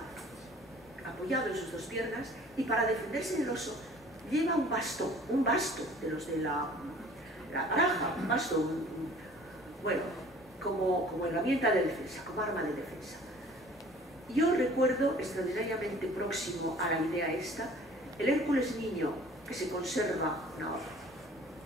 apoyado en sus dos piernas y para defenderse del oso lleva un basto, un basto de los de la, la un basto, bueno, como, como herramienta de defensa, como arma de defensa. Yo recuerdo, extraordinariamente próximo a la idea esta, el Hércules niño, que se conserva, una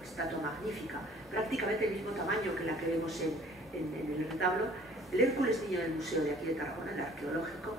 estatua magnífica, prácticamente el mismo tamaño que la que vemos en, en, el retablo, el Hércules niño del Museo de aquí de Tarragona, el arqueológico,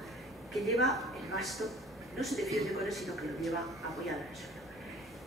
que lleva el basto, no se defiende con él, sino que lo lleva apoyado en el suelo.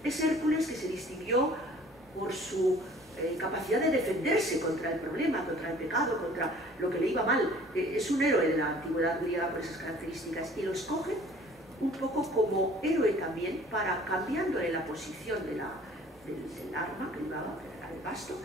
Es Hércules que se distinguió por su eh, capacidad de defenderse contra el problema, contra el pecado, contra lo que le iba mal. Eh, es un héroe de la antigüedad griega por esas características y lo escoge un poco como héroe también para cambiándole la posición de la, del, arma que llevaba, que era el basto,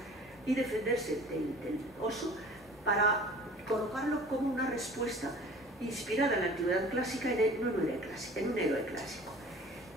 y defenderse del, oso para colocarlo como una respuesta inspirada en la antigüedad clásica en, un héroe clásico, en un héroe clásico.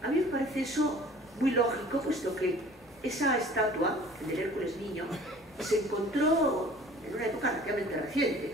A mí me parece eso muy lógico, puesto que esa estatua, del Hércules niño, se encontró en una época relativamente reciente,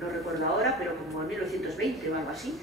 no recuerdo ahora, pero como en 1920 o algo así,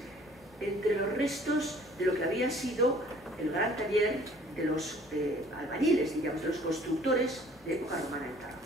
entre los restos de lo que había sido el gran taller de los eh, albañiles, digamos, de los constructores de época romana en Tarragona,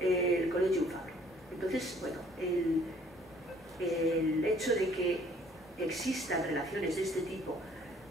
el Colegio Fabri. Entonces, bueno, el, el hecho de que existan relaciones de este tipo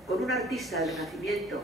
con un artista del Renacimiento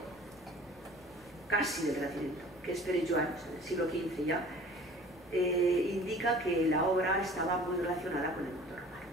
casi del Renacimiento, que es Pere Joan, en el siglo XV ya, eh, indica que la obra estaba muy relacionada con el mundo romano.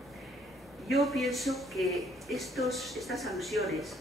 Yo pienso que estos, estas alusiones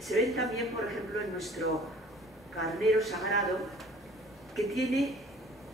se ven también, por ejemplo, en nuestro carnero sagrado, que tiene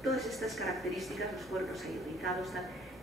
todas estas características, los cuerpos ionizados,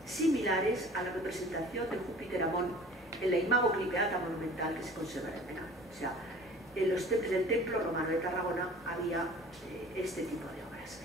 similares a la representación de Júpiter Amón en la imago clipeata monumental que se conserva en el Penal. O sea, en los templos del templo romano de Tarragona había eh, este tipo de obras.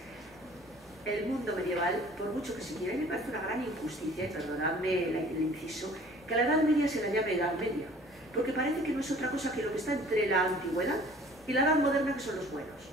El mundo medieval, por mucho que se quiera, me parece una gran injusticia, y perdonadme el inciso, que a la Edad Media se la llame Edad Media, porque parece que no es otra cosa que lo que está entre la antigüedad y la Edad Moderna, que son los buenos.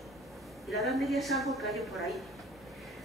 Y la Edad Media es algo que hay por ahí.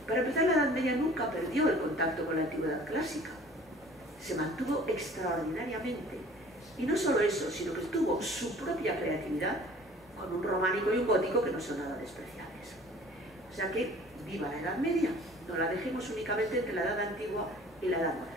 Para empezar, la Edad Media nunca perdió el contacto con la antigüedad clásica. Se mantuvo extraordinariamente y no solo eso, sino que tuvo su propia creatividad con un románico y un gótico que no son nada despreciables. O sea que viva la Edad Media, no la dejemos únicamente entre la Edad Antigua y la Edad Moderna.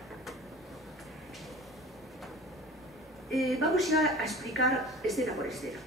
Eh, vamos ya a explicar escena por escena.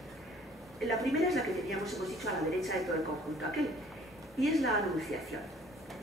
La primera es la que teníamos, hemos dicho, a la derecha de todo el conjunto aquel, y es la Anunciación.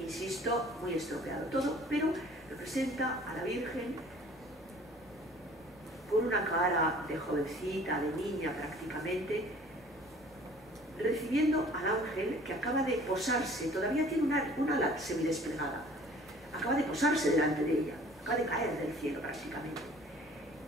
Insisto, muy estropeado todo, pero representa a la Virgen con una cara de jovencita, de niña prácticamente, recibiendo al ángel que acaba de posarse, todavía tiene una, una ala semidesplegada, acaba de posarse delante de ella, acaba de caer del cielo prácticamente.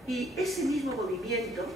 Y ese mismo movimiento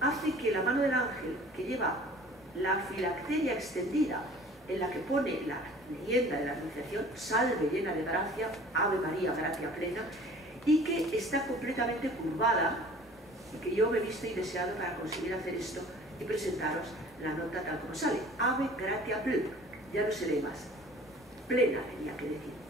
hace que la mano del ángel, que lleva la filacteria extendida, en la que pone la leyenda de la Anunciación, salve llena de gracia, Ave María, gracia plena, y que está completamente curvada y que yo me he visto y deseado para conseguir hacer esto y presentaros la nota tal como sale. Ave gratia plena, ya no se lee más. Plena tenía que decir.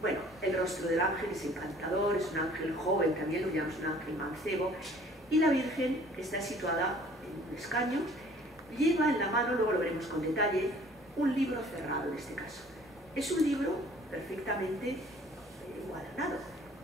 Bueno, el rostro del ángel es encantador, es un ángel joven, también lo llamamos un ángel mancebo, y la Virgen está situada en un escaño, lleva en la mano, luego lo veremos con detalle, un libro cerrado en este caso. Es un libro perfectamente enguadanado,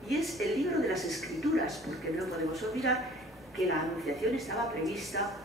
y es el libro de las escrituras, porque no podemos olvidar que la anunciación estaba prevista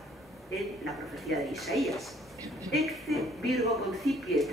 en la profecía de Isaías. Ecce virgo concipiet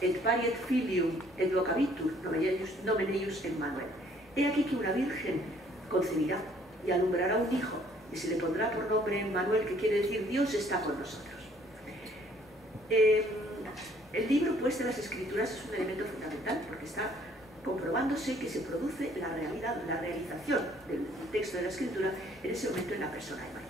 et pariet filium et vocabitur nomeneius en Manuel. He aquí que una virgen concebirá y alumbrará un hijo y se le pondrá por nombre Manuel, que quiere decir Dios está con nosotros. Eh, el libro pues de las escrituras es un elemento fundamental porque está comprobándose que se produce la realidad, la realización del texto de la escritura en ese momento en la persona de María.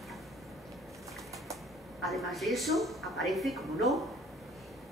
Además de eso, aparece, como no,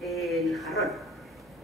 el jarrón.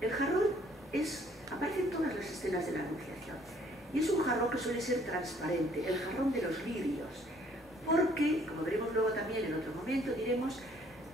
El jarrón es, aparece en todas las escenas de la Anunciación. Y es un jarrón que suele ser transparente, el jarrón de los lirios, porque, como veremos luego también en otro momento, diremos,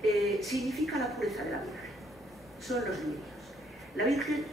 eh, significa la pureza de la Virgen. Son los lirios. La Virgen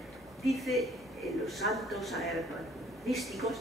dice los santos místicos,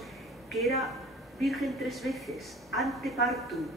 que era virgen tres veces, ante partum,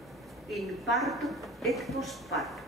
in parto et post parto,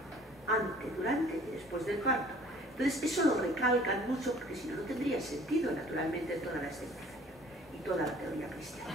ante, durante y después del parto. Entonces eso lo recalcan mucho porque si no, no tendría sentido naturalmente toda la escenificación y toda la teoría cristiana.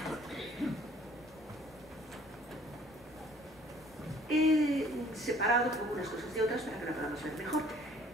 He separado unas cosas de otras para que la podamos ver mejor.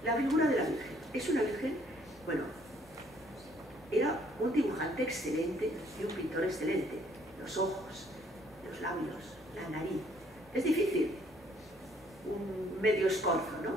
La figura de la Virgen. Es una Virgen, bueno, era un dibujante excelente y un pintor excelente. Los ojos, los labios, la nariz. Es difícil, un medio escorzo, ¿no?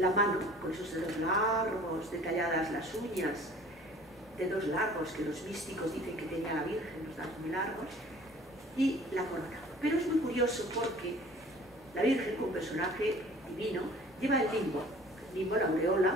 La mano, con esos dedos largos, detalladas las uñas, dedos largos que los místicos dicen que tenía la Virgen, los dedos muy largos, y la corona. Pero es muy curioso porque la Virgen, un personaje divino, lleva el limbo, limbo, la aureola,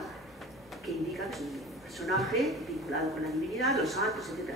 que indica que personaje vinculado con la divinidad, los santos, etc.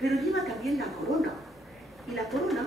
Pero lleva también la corona. Y la corona,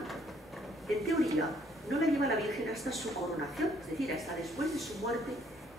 en teoría, no la lleva la Virgen hasta su coronación, es decir, hasta después de su muerte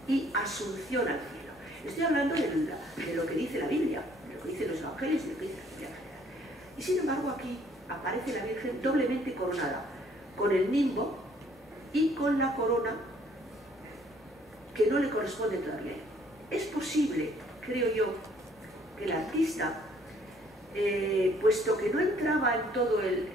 y asunción al cielo. Estoy hablando de, lo que dice la Biblia, de lo que dicen los evangelios y de lo que dice la Biblia en general. Y sin embargo aquí aparece la Virgen doblemente coronada, con el nimbo y con la corona que no le corresponde todavía. Es posible creo yo, que el artista, eh, puesto que no entraba en todo el,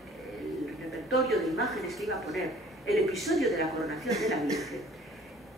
repertorio de imágenes que iba a poner el episodio de la coronación de la Virgen,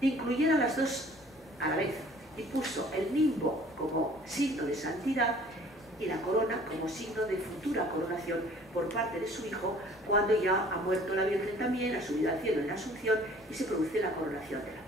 incluyera las dos a la vez y puso el nimbo como signo de santidad y la corona como signo de futura coronación por parte de su hijo cuando ya ha muerto la Virgen también, ha subido al cielo en la Asunción y se produce la coronación de la.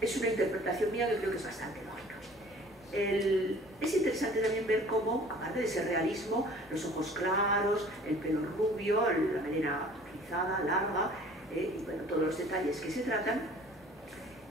Es una interpretación mía que creo que es bastante lógica. es interesante también ver cómo, aparte de ese realismo, los ojos claros, el pelo rubio, la melena rizada, larga, eh, y bueno, todos los detalles que se tratan,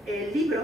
el libro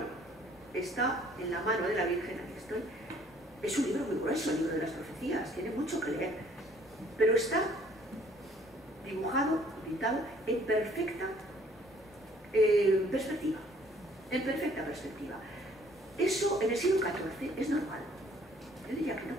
está en la mano de la Virgen, aquí estoy, es un libro muy grueso, el libro de las profecías, tiene mucho que leer, pero está dibujado, pintado en perfecta eh, perspectiva, en perfecta perspectiva. Eso en el siglo XIV es normal. Yo diría que no.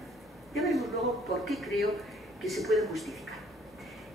Ya veremos luego por qué creo que se puede justificar.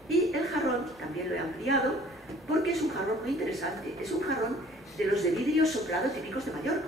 Y el jarrón también lo he ampliado porque es un jarrón muy interesante. Es un jarrón de los de vidrio soplado típicos de Mallorca.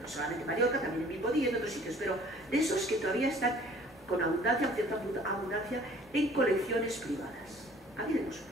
No solamente en Mallorca, también en Bilbao y en otros sitios, pero de esos que todavía están con abundancia, cierta abundancia, en colecciones privadas. Aquí tenemos.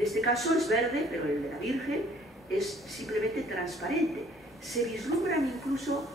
En este caso es verde, pero el de la Virgen es simplemente transparente. Se vislumbran incluso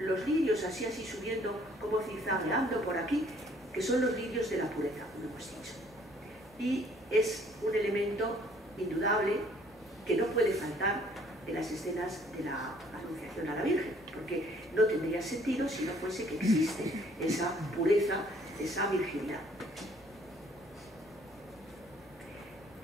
los lirios así así subiendo, como zigzagueando por aquí, que son los lirios de la pureza, como hemos dicho. Y es un elemento indudable que no puede faltar en las escenas de la anunciación a la Virgen, porque no tendría sentido si no fuese que existe esa pureza, esa virginidad.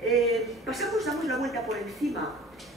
Eh, pasamos, damos la vuelta por encima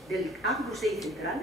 del Agnus Dei central,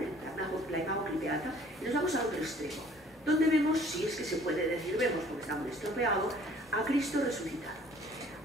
la imago clipeata, y nos vamos al otro extremo, donde vemos, si es que se puede decir vemos porque está muy a Cristo resucitado.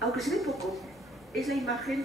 Aunque se ve poco, es la imagen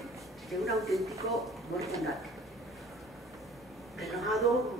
de un auténtico mortandate. Delgado,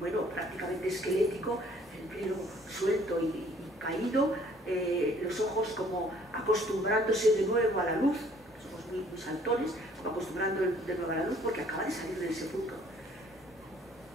bueno, prácticamente esquelético, el pelo suelto y, caído, eh, los ojos como acostumbrándose de nuevo a la luz, los ojos muy saltones, acostumbrando de nuevo a la luz porque acaba de salir del sepulcro.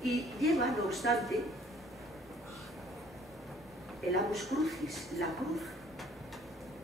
Y lleva, no obstante, el amus crucis, la cruz,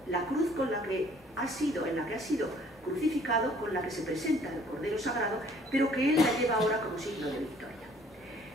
la cruz con la que ha sido, en la que ha sido crucificado, con la que se presenta el Cordero Sagrado, pero que él la lleva ahora como signo de victoria.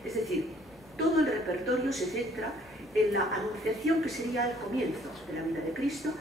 Es decir, todo el repertorio se centra en la anunciación que sería el comienzo de la vida de Cristo,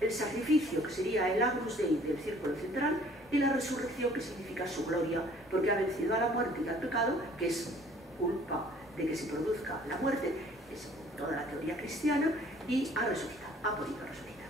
el sacrificio que sería el Agnus Dei del círculo central y la resurrección que significa su gloria, porque ha vencido a la muerte y al pecado, que es culpa de que se produzca la muerte, es toda la teoría cristiana, y ha resucitado, ha podido resucitar.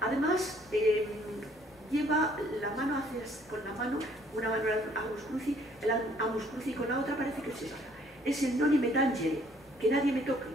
Además, em, lleva la mano hacia, con la mano, una mano al Amus Cruci, el Amus Cruci con la otra parece que se separa. Es el noni me tangere, que nadie me toque,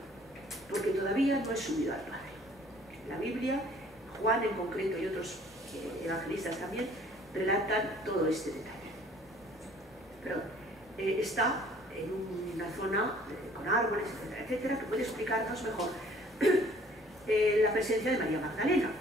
porque todavía no he subido al Padre. La Biblia, Juan en concreto y otros eh, evangelistas también, relatan todo este detalle. Pero eh, está en una zona eh, con árboles, etcétera, etcétera, que puede explicarnos mejor eh, la presencia de María Magdalena.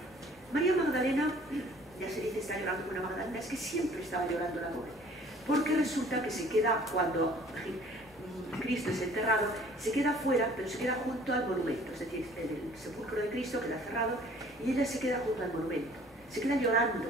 María Magdalena, ya se dice está llorando con una Magdalena, es que siempre estaba llorando la pobre, porque resulta que se queda cuando Cristo es enterrado, se queda fuera, pero se queda junto al monumento, es decir, el sepulcro de Cristo queda cerrado y ella se queda junto al monumento, se queda llorando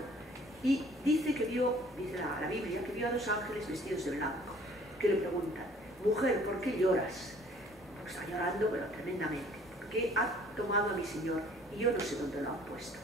y dice que vio, dice la, Biblia, que vio a dos ángeles vestidos de blanco, que le preguntan, mujer, ¿por qué lloras? Porque está llorando, pero tremendamente, porque ha tomado a mi Señor y yo no sé dónde lo han puesto.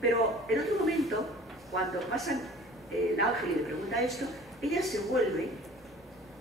Pero en otro momento, cuando pasan el ángel y le pregunta esto, ella se vuelve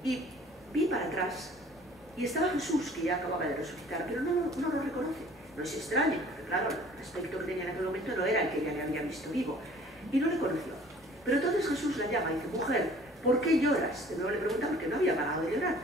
y vi para atrás y estaba Jesús, que ya acababa de resucitar, pero no, no lo reconoce. No es extraño, porque claro, el aspecto que tenía en aquel momento no era el que ella le había visto vivo y no le conoció. Pero entonces Jesús la llama y dice, mujer, ¿por qué lloras? De nuevo le pregunta porque no había parado de llorar.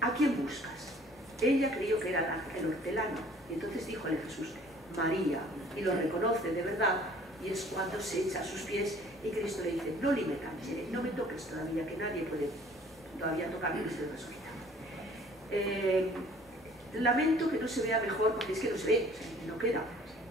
¿A quién buscas? Ella creyó que era el hortelano y entonces dijo a Jesús, María, y lo reconoce de verdad y es cuando se echa a sus pies y Cristo le dice, no me no me toques todavía, que nadie puede todavía tocarme estoy resucitado. Eh, lamento que no se vea mejor, porque es que no se ve, no queda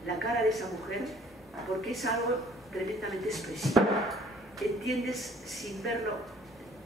la cara de esa mujer, porque es algo tremendamente expresivo. Entiendes sin verlo,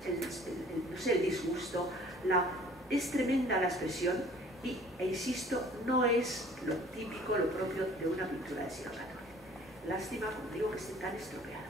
el, no sé, el disgusto, la, es tremenda la expresión y, e insisto, no es lo típico, lo propio de una pintura de siglo XIV. Lástima, como digo, que esté tan estropeado.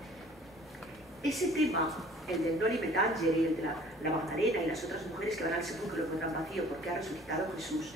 Ese tema, el del Noli y el de la, la, Magdalena y las otras mujeres que van al sepulcro y lo encuentran vacío porque ha resucitado Jesús,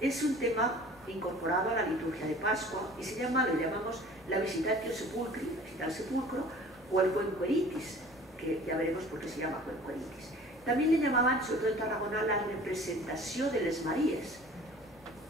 es un tema incorporado a la liturgia de Pascua y se llama, lo llamamos la visitatio sepulcri, la visita al sepulcro, o el cuencueritis, que ya veremos por qué se llama cuencueritis. También le llamaban, sobre todo en Tarragona, la representación de les Marías,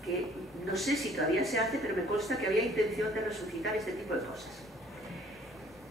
que no sé si todavía se hace, pero me consta que había intención de resucitar este tipo de cosas.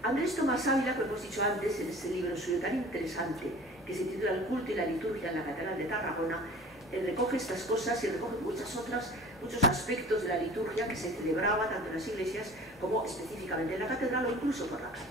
Andrés Tomás Ávila, como hemos dicho antes, en este libro suyo tan interesante, que se titula El culto y la liturgia en la Catedral de Tarragona, recoge estas cosas y recoge muchas otras, muchos aspectos de la liturgia que se celebraba tanto en las iglesias como específicamente en la catedral o incluso por la calle.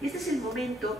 Y este es el momento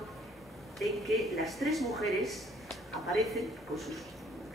en que las tres mujeres aparecen con sus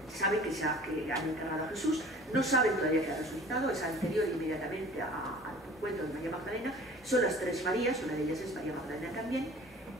saben que, se que han encargado a Jesús, no saben todavía que ha resucitado, es anterior inmediatamente al cuento de María Magdalena, son las tres Marías, una de ellas es María Magdalena también,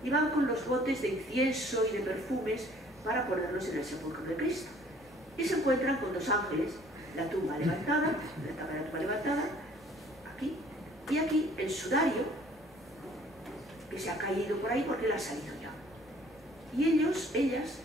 y van con los botes de incienso y de perfumes para ponerlos en el sepulcro de Cristo. Y se encuentran con dos ángeles, la tumba levantada, la de la tumba levantada, aquí, y aquí el sudario, que se ha caído por ahí porque le ha salido ya. Y ellos, ellas,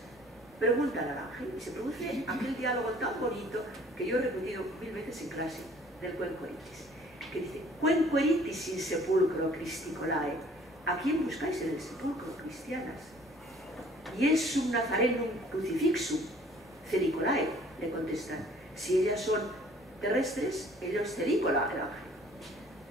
preguntan al ángel y se produce aquel diálogo tan bonito que yo he repetido mil veces en clase del Cuencueritis, que dice, Cuencueritis sin sepulcro cristicolae, ¿a quién buscáis en el sepulcro, cristianas? Y es un nazarenum crucifixum, cericolae, le contestan. Si ellas son terrestres, ellos cericola el ángel.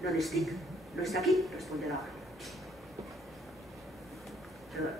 Non estic, no está aquí, responde el ángel.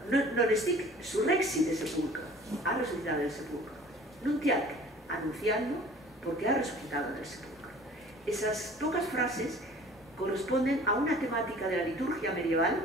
No, non estic surrexi de sepulcro ha resucitado del sepulcro. Nuntiac, anunciando porque ha resucitado del sepulcro. Esas pocas frases corresponden a una temática de la liturgia medieval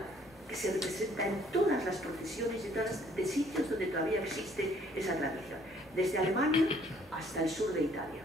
que se representa en todas las procesiones y todas de sitios donde todavía existe esa tradición, desde Alemania hasta el sur de Italia.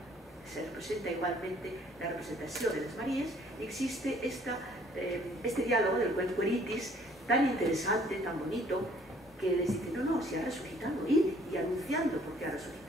Se representa igualmente la representación de las Marías y existe eh, este diálogo del Cuencueritis tan interesante, tan bonito, que les dice, no, no, si ha resucitado, id y anunciando porque ha resucitado.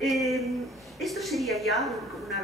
Eh, esto sería ya una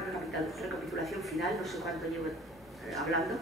recapitulación final, no sé cuánto llevo eh, hablando,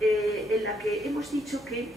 eh, en la que hemos dicho que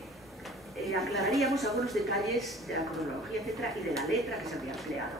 aclararíamos algunos detalles de la cronología, etcétera, y de la letra que se había empleado.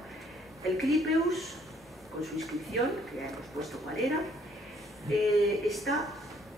El Clipeus, con su inscripción, que ya hemos puesto cuál era, está,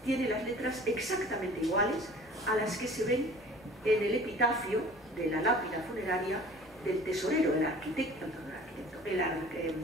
tiene las letras exactamente iguales a las que se ven en el epitafio de la lápida funeraria del tesorero, el arquitecto, el, em,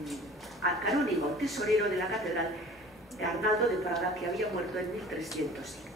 canónigo tesorero de la catedral, Arnaldo de Prada, que había muerto en 1305.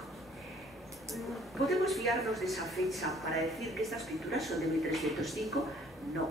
¿Podemos fiarnos de esa fecha para decir que estas pinturas son de 1305? No.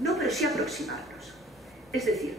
No, pero sí aproximarnos. Es decir,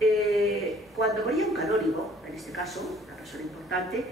eh, cuando moría un canónigo, en este caso, una persona importante,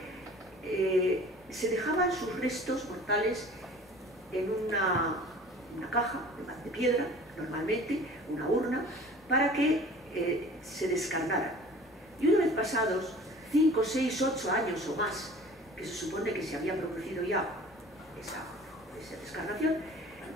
eh, se dejaban sus restos mortales en una, caja de piedra, normalmente, una urna, para que eh, se descarnaran. Y una vez pasados 5, 6, 8 años o más, que se supone que se había producido ya esa, descarnación,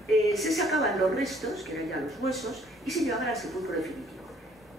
eh, se sacaban los restos, que eran ya los huesos, y se llevaban al sepulcro definitivo.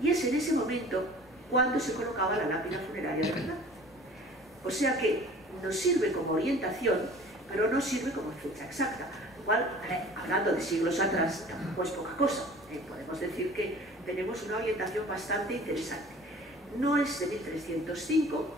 Y es en ese momento cuando se colocaba la lápida funeraria de verdad. O sea que nos sirve como orientación, pero no sirve como fecha exacta. Igual, hablando de siglos atrás, tampoco es poca cosa. ¿eh? podemos decir que tenemos una orientación bastante interesante. No es de 1305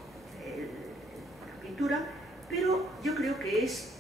pintura, pero yo creo que es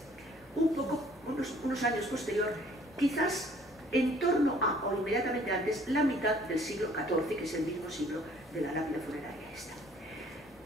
un poco, unos, unos años posterior, quizás en torno a, o inmediatamente antes, la mitad del siglo XIV, que es el mismo siglo de la lápida funeraria esta.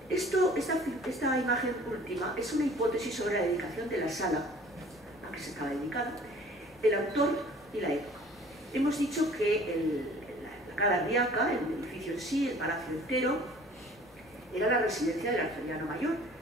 Esto, esta, imagen última es una hipótesis sobre la dedicación de la sala a que se estaba dedicada, el autor y la época. Hemos dicho que el, la, Cala Riaca, el edificio en sí, el palacio entero, era la residencia del arcediano mayor,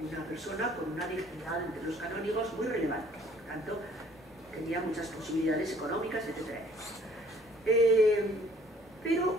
una persona con una dignidad entre los canónigos muy relevante, por tanto tenía muchas posibilidades económicas, etc. Eh, pero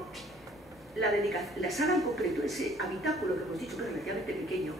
la, la sala en concreto, ese habitáculo que hemos dicho que es relativamente pequeño,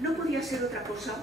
no podía ser otra cosa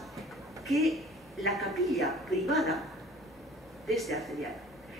que la capilla privada de este arcediano.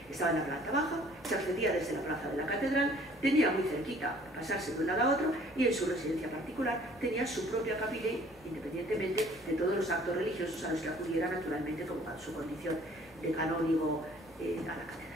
Estaba en la planta baja, se accedía desde la plaza de la catedral, tenía muy cerquita pasarse de un lado a otro y en su residencia particular tenía su propia capilla independientemente de todos los actos religiosos a los que acudiera naturalmente como su condición de canónigo eh, a la catedral.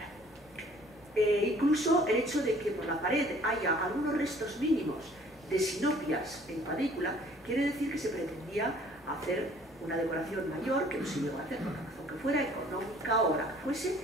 Eh, incluso el hecho de que por la pared haya algunos restos mínimos de sinopias en cuadrícula, quiere decir que se pretendía hacer una decoración mayor, que no se llegó a hacer por razón que fuera, económica o que fuese,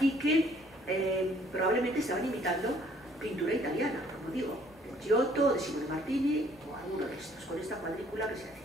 y que eh, probablemente estaban imitando pintura italiana, como digo, de Giotto, de Simone Martini o alguno de estos, con esta cuadrícula que se ha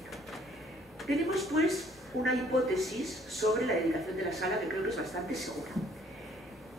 tenemos pues una hipótesis sobre la dedicación de la sala que creo que es bastante segura.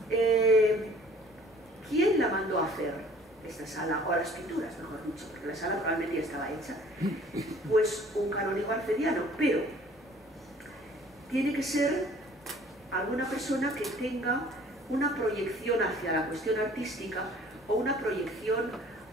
Eh, ¿Quién la mandó a hacer esta sala? O las pinturas, mejor dicho, porque la sala probablemente ya estaba hecha. Pues un canónigo arcediano, pero tiene que ser alguna persona que tenga una proyección hacia la cuestión artística o una proyección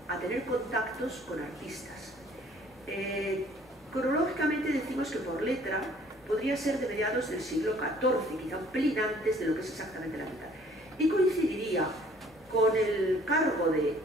a tener contactos con artistas. Eh, Cronológicamente decimos que por letra podría ser de mediados del siglo XIV, quizá un pelín antes de lo que es exactamente la mitad. Y coincidiría con el cargo de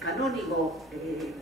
canónigo eh,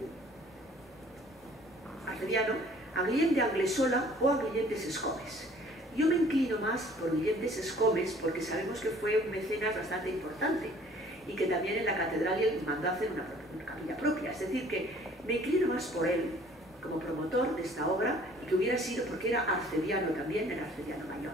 arcediano a Guillem de Anglesola o a Guillem de Sescomes. Yo me inclino más por Guillem de Sescomes porque sabemos que fue un mecenas bastante importante y que también en la catedral mandó hacer una, una capilla propia. Es decir, que me inclino más por él como promotor de esta obra y que hubiera sido, porque era arcediano también, era arcediano mayor.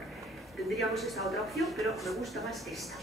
Tendríamos esta otra opción, pero me gusta más esta.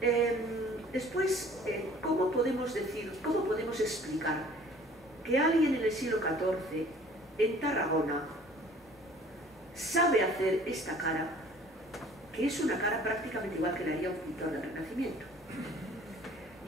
Em, después, eh, ¿cómo podemos decir, cómo podemos explicar que alguien en el siglo XIV, en Tarragona, sabe hacer esta cara, que es una cara prácticamente igual que la haría un pintor del Renacimiento?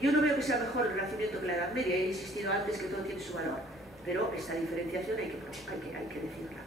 Yo no veo que sea mejor el Renacimiento que la Edad Media, he insistido antes que todo tiene su valor pero esta diferenciación hay que, hay que, decirla.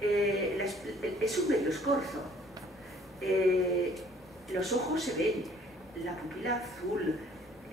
Eh, es un medio escorzo. Eh, los ojos se ven, la pupila azul,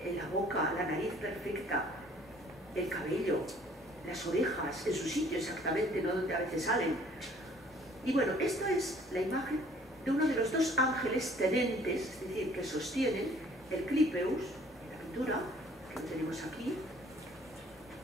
eh, la boca, la nariz perfecta, el cabello, las orejas, en su sitio exactamente, no donde a veces salen. Y bueno, esta es la imagen de uno de los dos ángeles tenentes, es decir, que sostienen el clipeus, la pintura, que lo tenemos aquí,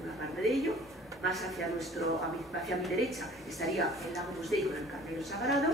una parte de ello, más hacia, nuestro, hacia mi derecha estaría el Agnus Dei con el Carnero Sagrado,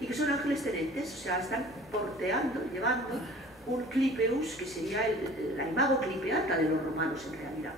y que son ángeles tenentes, o sea, están porteando, llevando un clipeus, que sería el, la imago clipeata de los romanos en realidad.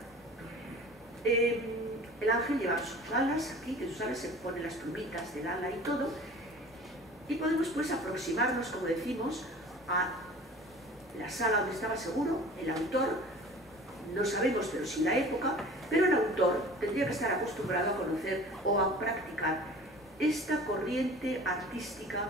Em, el ángel lleva sus alas, aquí, que sus alas se ponen las plumitas del ala y todo, y podemos pues aproximarnos, como decimos, a la sala donde estaba seguro el autor, no sabemos, pero sí la época, pero el autor tendría que estar acostumbrado a conocer o a practicar esta corriente artística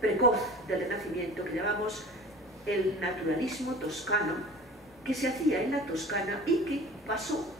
precoz del Renacimiento que llamamos el naturalismo toscano, que se hacía en la Toscana y que pasó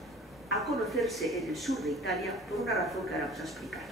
a conocerse en el sur de Italia por una razón que ahora vamos a explicar.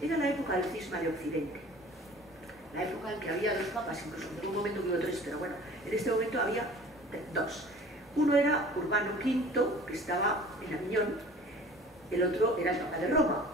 Era la época del cisma de Occidente, la época en que había dos papas, incluso en un momento hubo tres, pero bueno, en este momento había dos. Uno era Urbano V, que estaba en Aviñón, el otro era el Papa de Roma.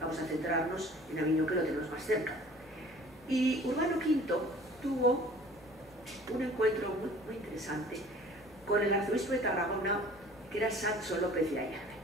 Vamos a centrarnos en Aviñón, que lo tenemos más cerca. Y Urbano V tuvo un encuentro muy, interesante con el arzobispo de Tarragona, que era Sancho López de Ayerbe.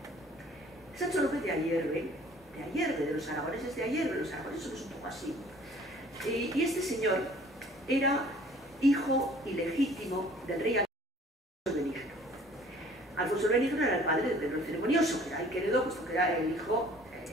Sancho López de Ayerbe, de Ayerbe, de los aragoneses de Ayerbe, los aragoneses somos un poco así. Y, este señor era hijo ilegítimo del rey Alfonso Benigno era el padre de Pedro Ceremonioso, era el que heredó, puesto que era el hijo, eh,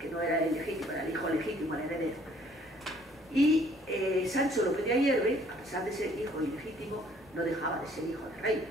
que no era el legítimo, era el hijo legítimo, el heredero. Y eh, Sancho López de Ayerbe, a pesar de ser hijo ilegítimo, no dejaba de ser hijo del rey.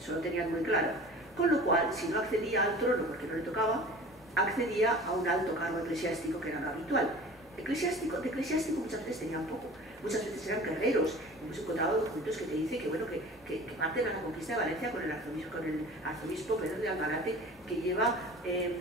Eso lo tenían muy claro. Con lo cual, si no accedía al trono porque no le tocaba, accedía a un alto cargo eclesiástico que era lo habitual. Eclesiástico, de eclesiástico muchas veces tenía un poco, muchas veces eran guerreros. Hemos encontrado documentos que te dicen que, bueno, que, que, que parten a la conquista de Valencia con el arzobispo, Pedro de Almarate, que lleva eh,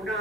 una,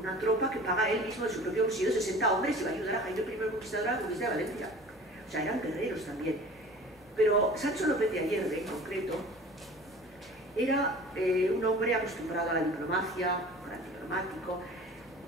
una, tropa que paga él mismo de su propio bolsillo, 60 hombres, y va a ayudar a Jaime I Conquistador a la conquista de Valencia. O sea, eran guerreros también. Pero Sancho López de Ayerbe, en concreto, era eh, un hombre acostumbrado a la diplomacia, diplomático,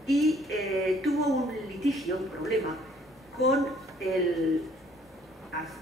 y eh, tuvo un litigio, un problema, con el,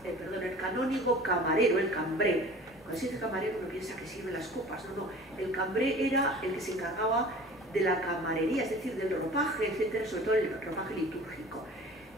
eh, perdón, el canónigo camarero, el cambré. Cuando se dice camarero uno piensa que sirve las copas, no, no. El cambré era el que se encargaba de la camarería, es decir, del ropaje, etcétera, sobre todo el ropaje litúrgico.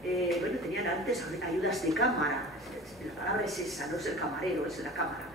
Eh, bueno, tenían antes ayudas de cámara, la palabra es esa, no es el camarero, es la cámara.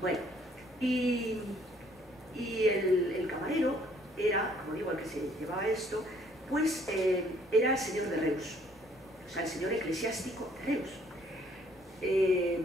Bueno, y, y el, el, camarero era, como digo, el que se llevaba esto, pues era el señor de Reus o sea, el señor eclesiástico de Reus. Eh,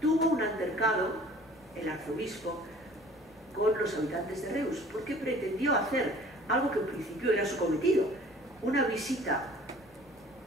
tuvo un altercado, el arzobispo, con los habitantes de Reus, porque pretendió hacer algo que en principio era su cometido, una visita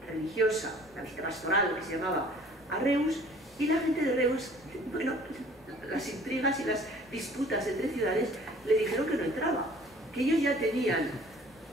religiosa, una visita pastoral que se llamaba a Reus, y la gente de Reus, bueno, las intrigas y las disputas entre ciudades le dijeron que no entraba, que ellos ya tenían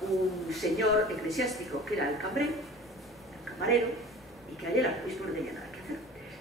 un señor eclesiástico que era el cambré, el camarero, y que allí el arzobispo no tenía nada que hacer.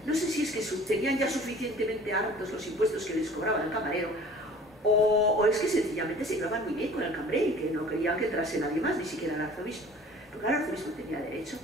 No sé si es que tenían ya suficientemente hartos los impuestos que les cobraba el camarero, o, es que sencillamente se llevaban muy bien con el cambré y que no querían que entrase nadie más, ni siquiera el arzobispo, porque el arzobispo tenía derecho.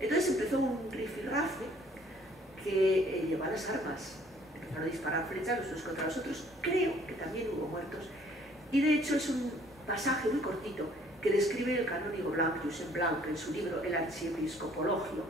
Entonces empezó un rifirrafe que eh, llevaba las armas, empezaron a disparar flechas los unos contra los otros, creo que también hubo muertos, y de hecho es un pasaje muy cortito que describe el canónigo Blanc, Josep Blanc, en su libro El archiepiscopologio,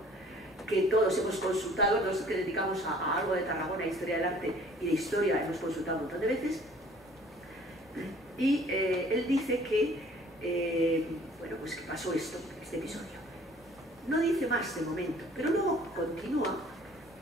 que todos hemos consultado, todos que dedicamos a, algo de Tarragona, historia del arte y de historia, hemos consultado un montón de veces, y eh, él dice que, eh, bueno, pues pasó esto, este episodio. No dice más de momento, pero luego continúa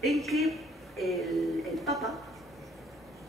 en que el, el Papa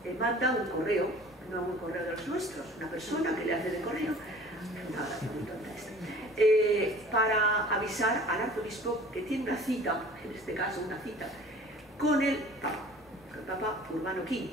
le manda un correo, no un correo de los nuestros, una persona que le hace de correo, eh, para avisar al arzobispo que tiene una cita, en este caso una cita, con el Papa, el Papa Urbano V,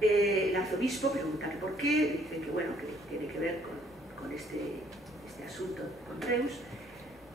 eh, el arzobispo pregunta que por qué, dice que bueno, que tiene que ver con, con este, este, asunto con Reus,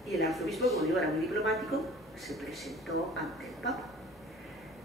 y el arzobispo, como digo, era muy diplomático, se presentó ante el Papa.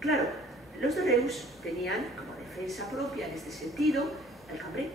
Claro, los de Reus tenían como defensa propia en este sentido el Cambré,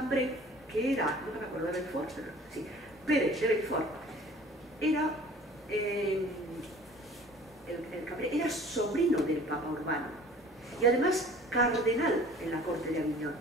es que el era, no me acuerdo de Belfort, pero sí, Pérez de Belfort, era, eh, el, el Cambré era sobrino del Papa Urbano, y además cardenal en la corte de Aviñón.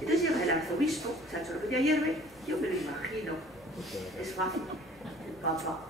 Entonces llega el arzobispo, Sancho López de Ayerbe, yo me lo imagino, es fácil, el papa,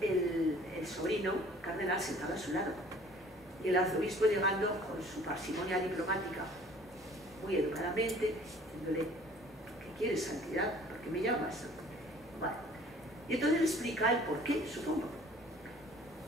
el, el sobrino cardenal sentado a su lado, y el arzobispo llegando con su parsimonia diplomática, muy educadamente, diciéndole, ¿qué quieres, santidad? ¿Por qué me llamas? Bueno, y entonces le explica el por qué, supongo.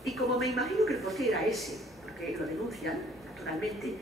Y como me imagino que el por qué era ese, que lo denuncian, naturalmente,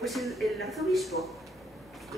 pues el, arzobispo,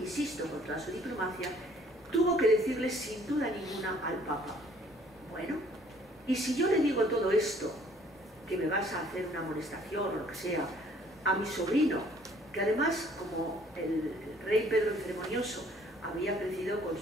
insisto, con toda su diplomacia, tuvo que decirle sin duda ninguna al Papa, bueno, y si yo le digo todo esto, que me vas a hacer una amonestación o lo que sea, a mi sobrino, que además, como el, rey Pedro el Ceremonioso había crecido con,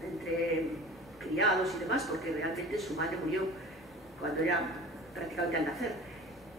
entre criados y demás, porque realmente su madre murió cuando era prácticamente al nacer,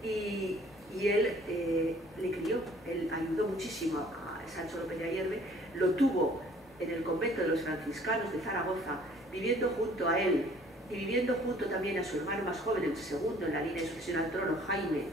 y, y él eh, le crió, él ayudó muchísimo a Sancho López de Ayerbe, lo tuvo en el convento de los franciscanos de Zaragoza, viviendo junto a él y viviendo junto también a su hermano más joven, el segundo en la línea de sucesión al trono, Jaime,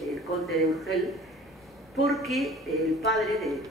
el conde de Urgel, porque el padre de,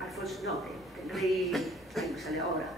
Alfonso, no, del rey, me sale ahora,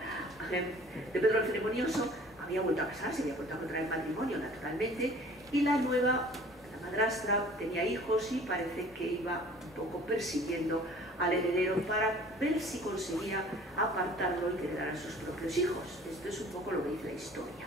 de Pedro el Ceremonioso, había vuelto a casarse, había vuelto a contraer matrimonio, naturalmente, y la nueva, la madrastra, tenía hijos y parece que iba un poco persiguiendo al heredero para ver si conseguía apartarlo y que a sus propios hijos. Esto es un poco lo que dice la historia.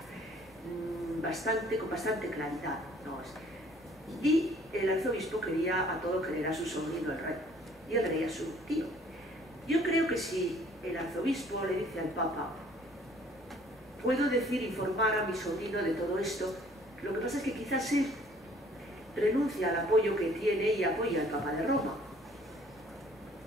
Mm, bastante, con bastante claridad. Y el arzobispo quería a todo creer a su sobrino el rey y el rey a su tío. Yo creo que si el arzobispo le dice al papa, puedo decir, informar a mi sobrino de todo esto, lo que pasa es que quizás él renuncia al apoyo que tiene y apoya al Papa de Roma.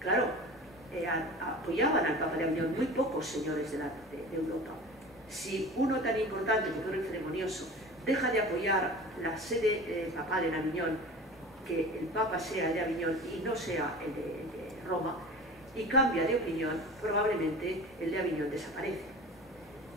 Claro, eh, apoyaban al Papa de Aviñón muy pocos señores de, Europa. Si uno tan importante como el ceremonioso deja de apoyar la sede papal en Aviñón, que el Papa sea el de Aviñón y no sea el de Roma, y cambia de opinión, probablemente el de Aviñón desaparece.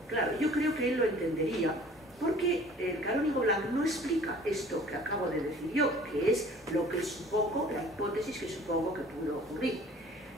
Claro, yo creo que él lo entendería porque el canónigo Blanc no explica esto que acabo de decir yo, que es lo que supongo, la hipótesis que supongo que pudo ocurrir.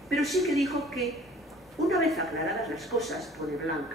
Pero sí que dijo que, una vez aclaradas las cosas, pone Blanc,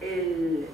el,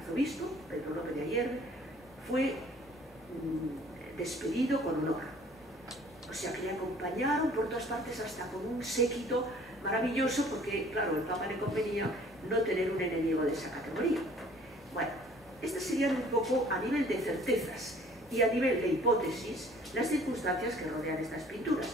arzobispo, Pedro López de ayer, fue mm, despedido con honor. O sea, que le acompañaron por todas partes hasta con un séquito maravilloso porque, claro, el Papa le convenía no tener un enemigo de esa categoría. Bueno, estas serían un poco a nivel de certezas y a nivel de hipótesis las circunstancias que rodean estas pinturas.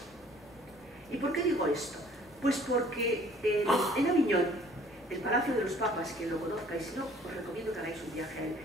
¿Y por qué digo esto? Pues porque en, en Aviñón, el Palacio de los Papas, quien lo conozca, y si no, os recomiendo que hagáis un viaje a él,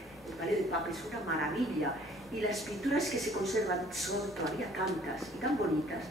el del Papa es una maravilla, y las pinturas que se conservan son todavía tantas y tan bonitas,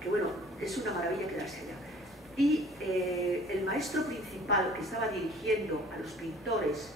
que bueno, es una maravilla quedarse allá. Y eh, el maestro principal que estaba dirigiendo a los pintores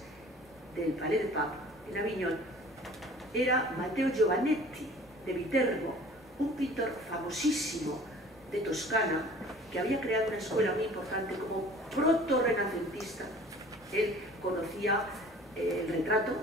del Palais de Papa en Aviñón era Matteo Giovanetti de Viterbo, un pintor famosísimo de Toscana que había creado una escuela muy importante como proto-renacentista. Él conocía eh, el retrato,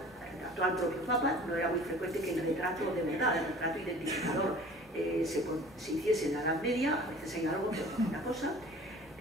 el retrato al propio Papa, no era muy frecuente que el retrato de verdad, el retrato identificador, eh, se, se, hiciese en la Edad Media, a veces hay algo, pero una cosa.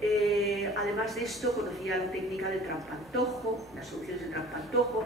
Eh, además de esto, conocía la técnica del trampantojo, las soluciones del trampantojo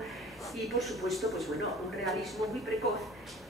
y, por supuesto, pues bueno, un realismo muy precoz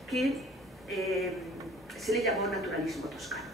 que eh, se le llamó naturalismo toscano.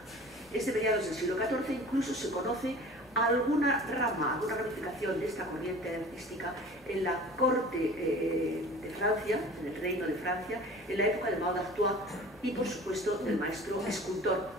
Es de mediados del siglo XIV, incluso se conoce alguna rama, alguna ramificación de esta corriente artística en la corte Francia, en el reino de Francia, en la época de Mao d'Artois y, por supuesto, del maestro escultor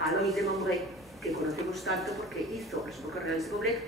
Alois de Montbray, que conocemos tanto porque hizo los Bocos Reales de Poblet,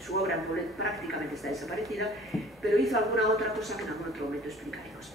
su obra en Poblet prácticamente está desaparecida, pero hizo alguna otra cosa que en algún otro momento explicaremos.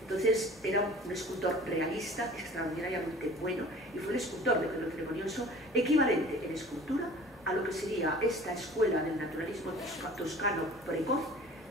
Entonces era un escultor realista, extraordinariamente bueno, y fue el escultor de Pedro Ceremonioso equivalente en escultura a lo que sería esta escuela del naturalismo toscano precoz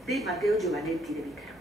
de Matteo Giovanetti de Viterbo.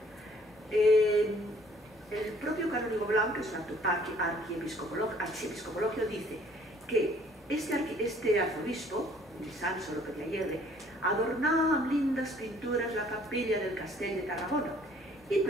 Eh, el propio canónigo Blanc, que es un archiepiscopologio, dice que este, este arzobispo, de San Solo Aguirre, adornaba lindas pinturas la capilla del Castell de Tarragona y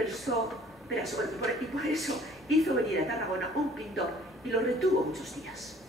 y por eso hizo venir a Tarragona un pintor y lo retuvo muchos días.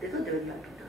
¿De dónde venía el pintor?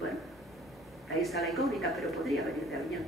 Bueno, ahí está la incógnita, pero podría venir de Aviñón.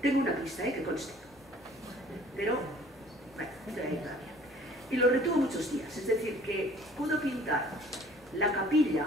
Tengo una pista, ¿eh? que conste. Pero, bueno, estoy ahí todavía. Y lo retuvo muchos días, es decir, que pudo pintar la capilla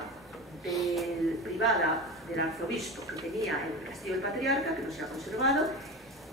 privada del arzobispo que tenía en el Castillo del Patriarca, que no se ha conservado,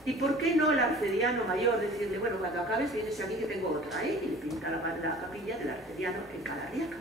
¿Y por qué no el arcediano mayor decirle, bueno, cuando acabes vienes aquí que tengo otra, ¿eh? Y le pinta la, la capilla del arcediano en Calariaca.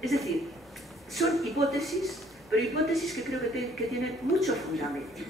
Es decir, son hipótesis, pero hipótesis que creo que, que tienen mucho fundamento.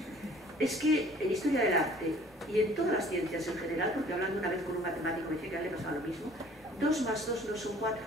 Es que en historia del arte y en todas las ciencias en general, porque hablando una vez con un matemático me decía que a le pasaba lo mismo, dos más dos no son cuatro.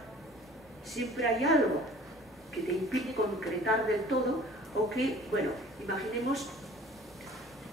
Siempre hay algo que te impide concretar del todo o que, bueno, imaginemos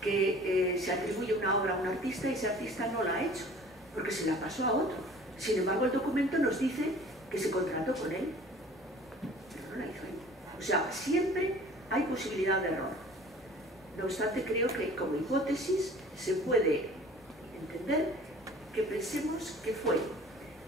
que eh, se atribuye una obra a un artista y ese artista no la ha hecho, porque se la pasó a otro. Sin embargo, el documento nos dice que se contrató con él, pero no la hizo. O sea, siempre hay posibilidad de error. No obstante, creo que como hipótesis se puede entender que pensemos que fue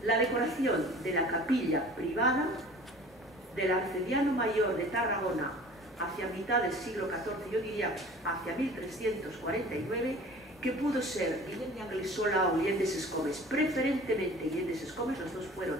la decoración de la capilla privada del arcediano mayor de Tarragona hacia mitad del siglo XIV, yo diría hacia 1349, que pudo ser Guillem de Anglesola o Guillem de Sescomes, preferentemente Guillem de Sescomes, los dos fueron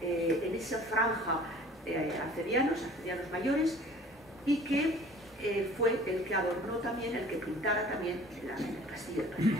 eh, en esa franja eh, arcedianos, arcedianos mayores, y que eh, fue el que adornó también, el que pintara también la, el castillo de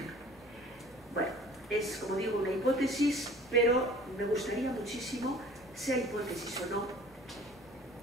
Bueno, es como digo una hipótesis, pero me gustaría muchísimo, sea hipótesis o no,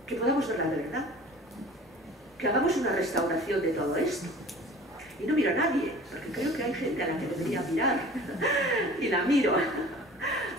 que podamos verla de verdad, que hagamos una restauración de todo esto. Y no miro a nadie, porque creo que hay gente a la que debería mirar, y la miro.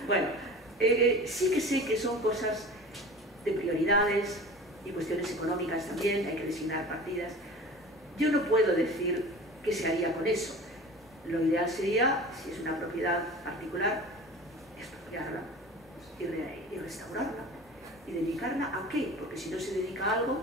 Bueno, eh, sí que sé que son cosas de prioridades y cuestiones económicas también, hay que designar partidas. Yo no puedo decir qué se haría con eso. Lo ideal sería, si es una propiedad particular, expropiarla y, y restaurarla. ¿Y dedicarla a qué? Porque si no se dedica a algo,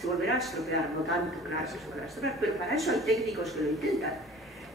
se volverá a estropear, no tanto, claro, se volverá a estropear, pero para eso hay técnicos que lo intentan.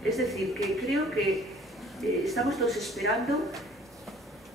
Es decir, que creo que eh, estamos todos esperando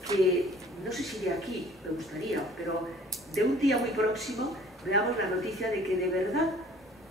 que, no sé si de aquí, me gustaría, pero de un día muy próximo veamos la noticia de que de verdad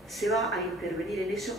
se va a intervenir en eso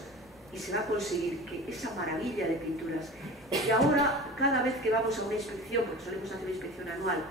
y se va a conseguir que esa maravilla de pinturas, que ahora cada vez que vamos a una inspección, porque solemos hacer una inspección anual,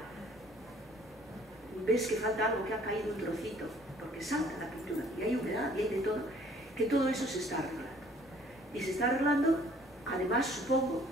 ves que falta algo, que ha caído un trocito, porque salta la pintura y hay humedad y hay de todo, que todo eso se está arreglando. Y se está arreglando, además, supongo,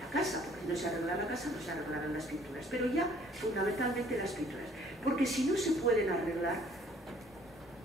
la casa, porque si no se arregla la casa, no se arreglarán las pinturas, pero ya fundamentalmente las pinturas. Porque si no se pueden arreglar,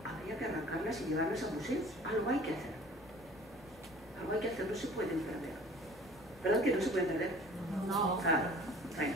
habría que arrancarlas y llevarlas a museos. Algo hay que hacer. Algo hay que hacer, no se pueden perder. ¿Verdad que no se pueden perder? No. Claro. Bueno.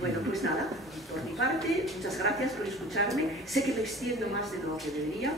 Bueno, pues nada, por mi parte, muchas gracias por escucharme. Sé que me extiendo más de lo que debería,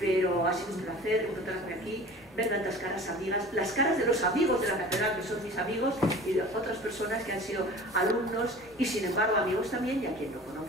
pero ha sido un placer encontrarme aquí, ver tantas caras amigas, las caras de los amigos de la catedral, que son mis amigos, y de otras personas que han sido alumnos y sin embargo amigos también, y a quien no conozco.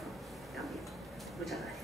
Muchas gracias.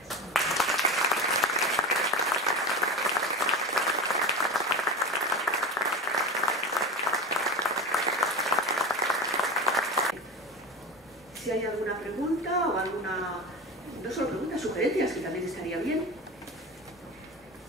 Si hay alguna pregunta o alguna, no solo preguntas, sugerencias, que también estaría bien.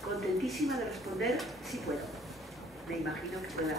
Contentísima de responder si puedo. Me imagino que pueda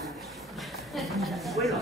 Bueno,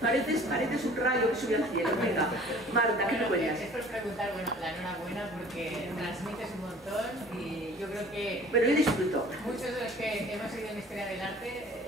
pareces, pareces un rayo que sube al cielo. Venga, Marta, ¿qué me cuentas? Esto es preguntar, bueno, la enhorabuena porque transmites un montón y yo creo que Pero yo disfruto. muchos de los que hemos seguido en Historia del Arte, eh,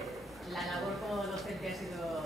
la labor como docente ha sido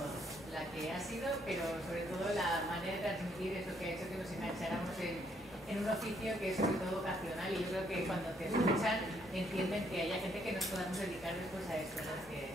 la que ha sido, pero sobre todo la manera de transmitir eso que ha hecho que nos engancháramos en, en un oficio que es sobre todo vocacional y yo creo que cuando te escuchan entienden que haya gente que nos podamos dedicar después a esto, ¿no? que,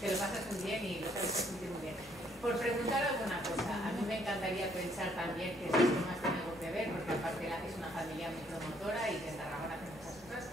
que lo pasas muy bien y lo sabes transmitir muy bien. Por preguntar alguna cosa, a mí me encantaría pensar también que esto más tiene algo que ver, porque aparte la es una familia muy promotora y en Tarragona hace muchas cosas.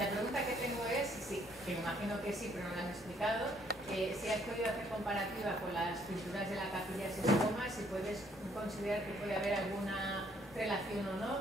La pregunta que tengo es, sí, que me imagino que sí, pero no lo han explicado, eh, si has podido hacer comparativa con las pinturas de la capilla Sescoma, si puedes considerar que puede haber alguna relación o no.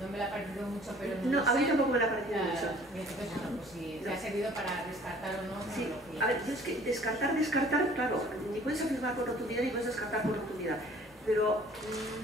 No me la ha parecido mucho, pero no, No, a mí tampoco me la ha parecido mucho. entonces, bueno, pues si te ha servido para descartar o no Sí, a ver, yo es que descartar, descartar, claro, ni puedes afirmar con rotundidad ni puedes descartar con rotundidad, pero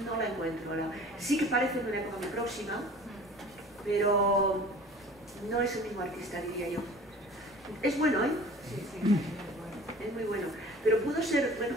no la encuentro ahora. Sí que parece de una época muy próxima, pero no es el mismo artista, diría yo. Es bueno, ¿eh? Sí, sí. Es muy bueno. Pero pudo ser, bueno,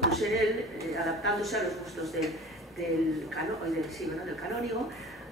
pudo ser él, eh, adaptándose a los gustos del, del, cano, del, sí, bueno, del canónigo,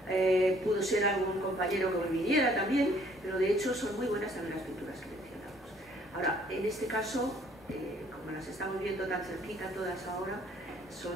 eh, pudo ser algún compañero que viniera también, pero de hecho son muy buenas también las pinturas que mencionamos. Ahora, en este caso, eh, como las estamos viendo tan cerquita todas ahora, son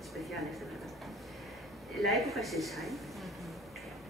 especiales, de verdad. La época es esa, ¿eh?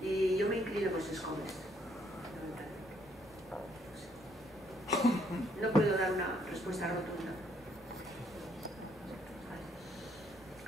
Y yo me inclino por Sescomes. No puedo dar una respuesta rotunda.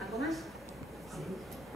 ¿Algo más?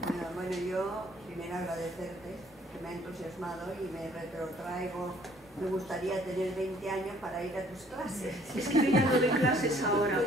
Bueno, bueno, yo primero agradecerte que me ha entusiasmado y me retrotraigo. Me gustaría tener 20 años para ir a tus clases. Es que yo ya no doy clases ahora.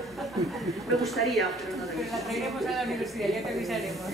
Me gustaría, pero no doy Pues la traeremos a la universidad, ya te avisaremos.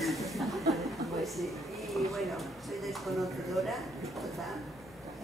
Pues sí, y bueno, soy desconocedora total.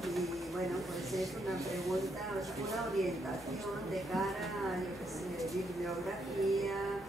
Y bueno, pues es una pregunta, o sea, una orientación de cara a, yo qué sé, bibliografía,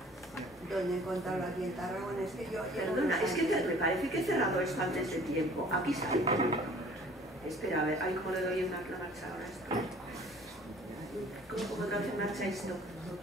donde encontrarlo aquí en Tarragona. Es que yo Perdona, es que me parece que he cerrado esto antes de tiempo. Aquí sale. Espera, a ver, ay, ¿cómo le doy una la marcha ahora esto? ¿Cómo pongo otra vez en marcha esto?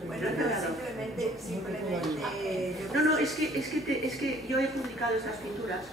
Bueno, no, simplemente, simplemente, yo No, no, es que, es, que te- es que yo he publicado estas pinturas.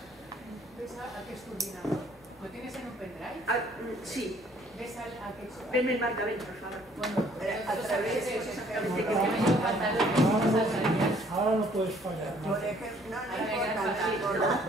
¿Ves a, a qué es tu ordenador? ¿Lo tienes en un pendrive? Ah, mm, sí, ¿Ves al, a qué es- venme Marta, ven, por favor. Bueno, Pero a través de- exactamente que me Ahora no puedes fallar. ¿no? Por ejemplo, no, no importa, no importa,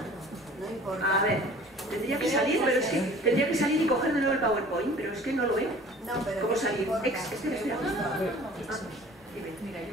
no importa. A ver, tendría que salir, pero es que tendría que salir y coger de nuevo el PowerPoint, pero es que no lo veo. No, pero ¿Cómo no salir? importa. Ex, espera, espera. No, no, no, no, no. Ah, dime. Mira, yo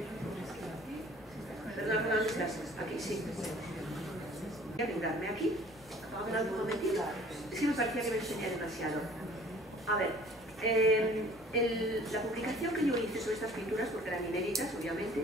creo que es que aquí. Sí. Voy a brindarme aquí. A un momentito. Es que me parecía que me enseñé demasiado. A ver, eh, el- la publicación que yo hice sobre estas pinturas, porque eran inéditas, obviamente,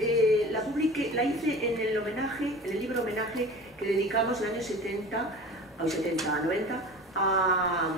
eh, la, publiqué, la hice en el homenaje, en el libro homenaje que dedicamos en el año 70, o 70, 90, a,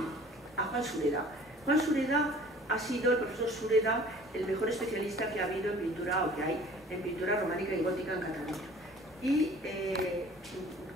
a Juan Sureda. Juan Sureda ha sido, el profesor Sureda, el mejor especialista que ha habido en pintura, o que hay, en pintura románica y gótica en Cataluña. Y eh,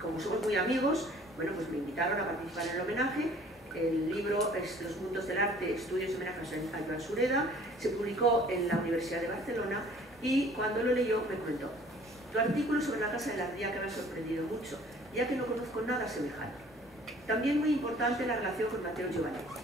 como somos muy amigos, bueno, pues me invitaron a participar en el homenaje. El libro es Los mundos del arte, estudios y homenajes a Joan Sureda, se publicó en la Universidad de Barcelona y cuando lo leyó me comentó, Tu artículo sobre la Casa de la Ría que me ha sorprendido mucho, ya que no conozco nada semejante. También muy importante la relación con Mateo Giovanetti.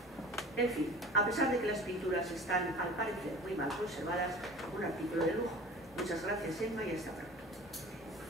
En fin, a pesar de que las pinturas están, al parecer, muy mal conservadas, un artículo de lujo. Muchas gracias, Emma, y hasta pronto.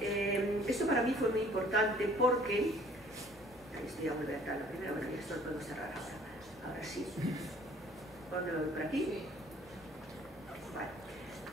Eh, esto para mí fue muy importante porque... Ahí estoy a volver a la primera, bueno, ya esto lo puedo cerrar ahora. Ahora sí. ¿Dónde lo voy? ¿Por aquí?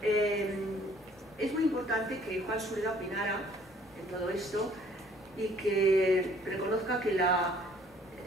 Eh, es muy importante que Juan Sureda opinara en todo esto y que reconozca que la,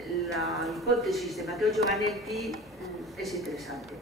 la hipótesis de Matteo Giovanetti mm, es interesante.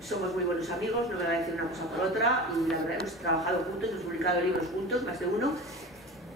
Somos muy buenos amigos, no me voy a decir una cosa por otra, y la verdad hemos trabajado juntos, hemos publicado libros juntos, más de uno,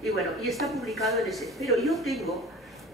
y bueno, y está publicado en ese. Pero yo tengo,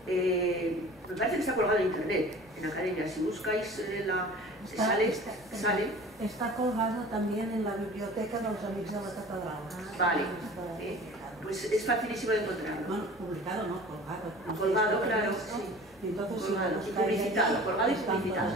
eh, me parece que está colgado en internet, en Academia, si buscáis eh, la... Sale, sale, está colgado también en la biblioteca de los Amigos de la Catedral. Vale. Está- Eh, pues es facilísimo de encontrarlo. Bueno, publicado, no, colgado. Colgado, claro, sí. Entonces, Colgado, y publicitado, colgado y publicitado,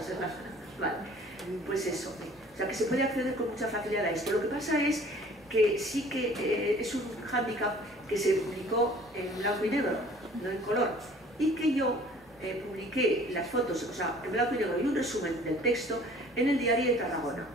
Vale, pues eso. O sea, que se puede acceder con mucha facilidad a esto. Lo que pasa es que sí que eh, es un hándicap que se publicó en blanco y negro, no en color, y que yo eh, publiqué las fotos, o sea, en blanco y negro y un resumen del texto en el diario de Tarragona.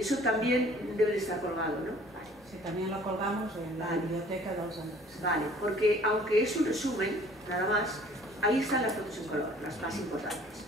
Eso también debe de estar colgado, ¿no? Vale. Sí, también lo colgamos en la Vale. biblioteca de los Amigos. Vale, porque aunque es un resumen, nada más, ahí están las fotos en color, las más importantes.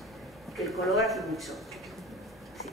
Que el color hace mucho. Sí.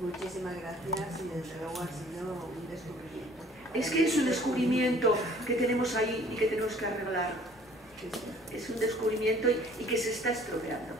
Muchísimas gracias y desde luego ha sido un descubrimiento. Es que es un descubrimiento que tenemos ahí y que tenemos que arreglar. Es un descubrimiento y, y que se está estropeando.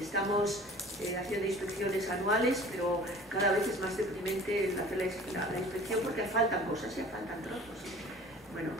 Estamos eh, haciendo inspecciones anuales, pero cada vez es más deprimente hacer la, ins- la- la inspección porque faltan cosas, ya faltan trozos. Bueno,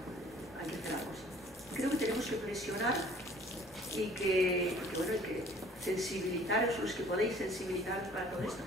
hay que hacer algo. sí. Creo que tenemos que presionar y que, que, bueno, hay que sensibilizaros, los que podéis sensibilizaros para todo esto.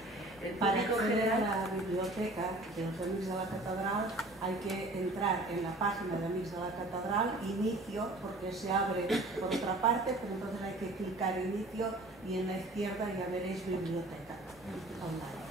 Para acceder a la biblioteca de los Amigos de la Catedral hay que entrar en la página de Amigos de la Catedral, inicio, porque se abre por otra parte, pero entonces hay que clicar inicio y en la izquierda ya veréis biblioteca online.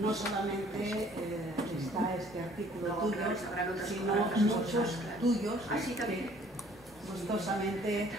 No solamente eh, está este artículo tuyo, sino muchos tuyos Ah, que. Gustosamente...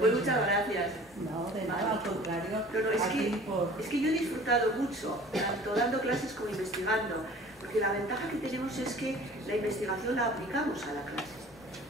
pues muchas gracias. No, de nada, al contrario, No, no, es que, por... es que yo he disfrutado mucho, tanto dando clases como investigando, porque la ventaja que tenemos es que la investigación la aplicamos a la clase.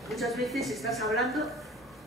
Muchas veces estás hablando,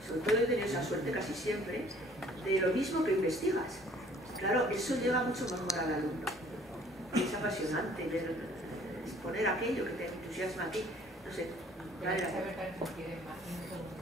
sobre todo he tenido esa suerte casi siempre, de lo mismo que investigas. Claro, eso llega mucho mejor al alumno. Es apasionante ver, exponer aquello que te entusiasma a ti. No sé, ya era- a ver transmitir más minutos.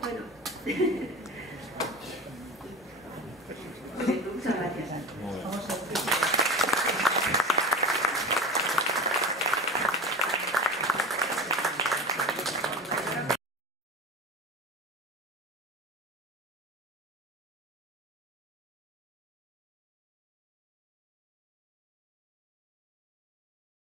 Bueno. Muchas gracias.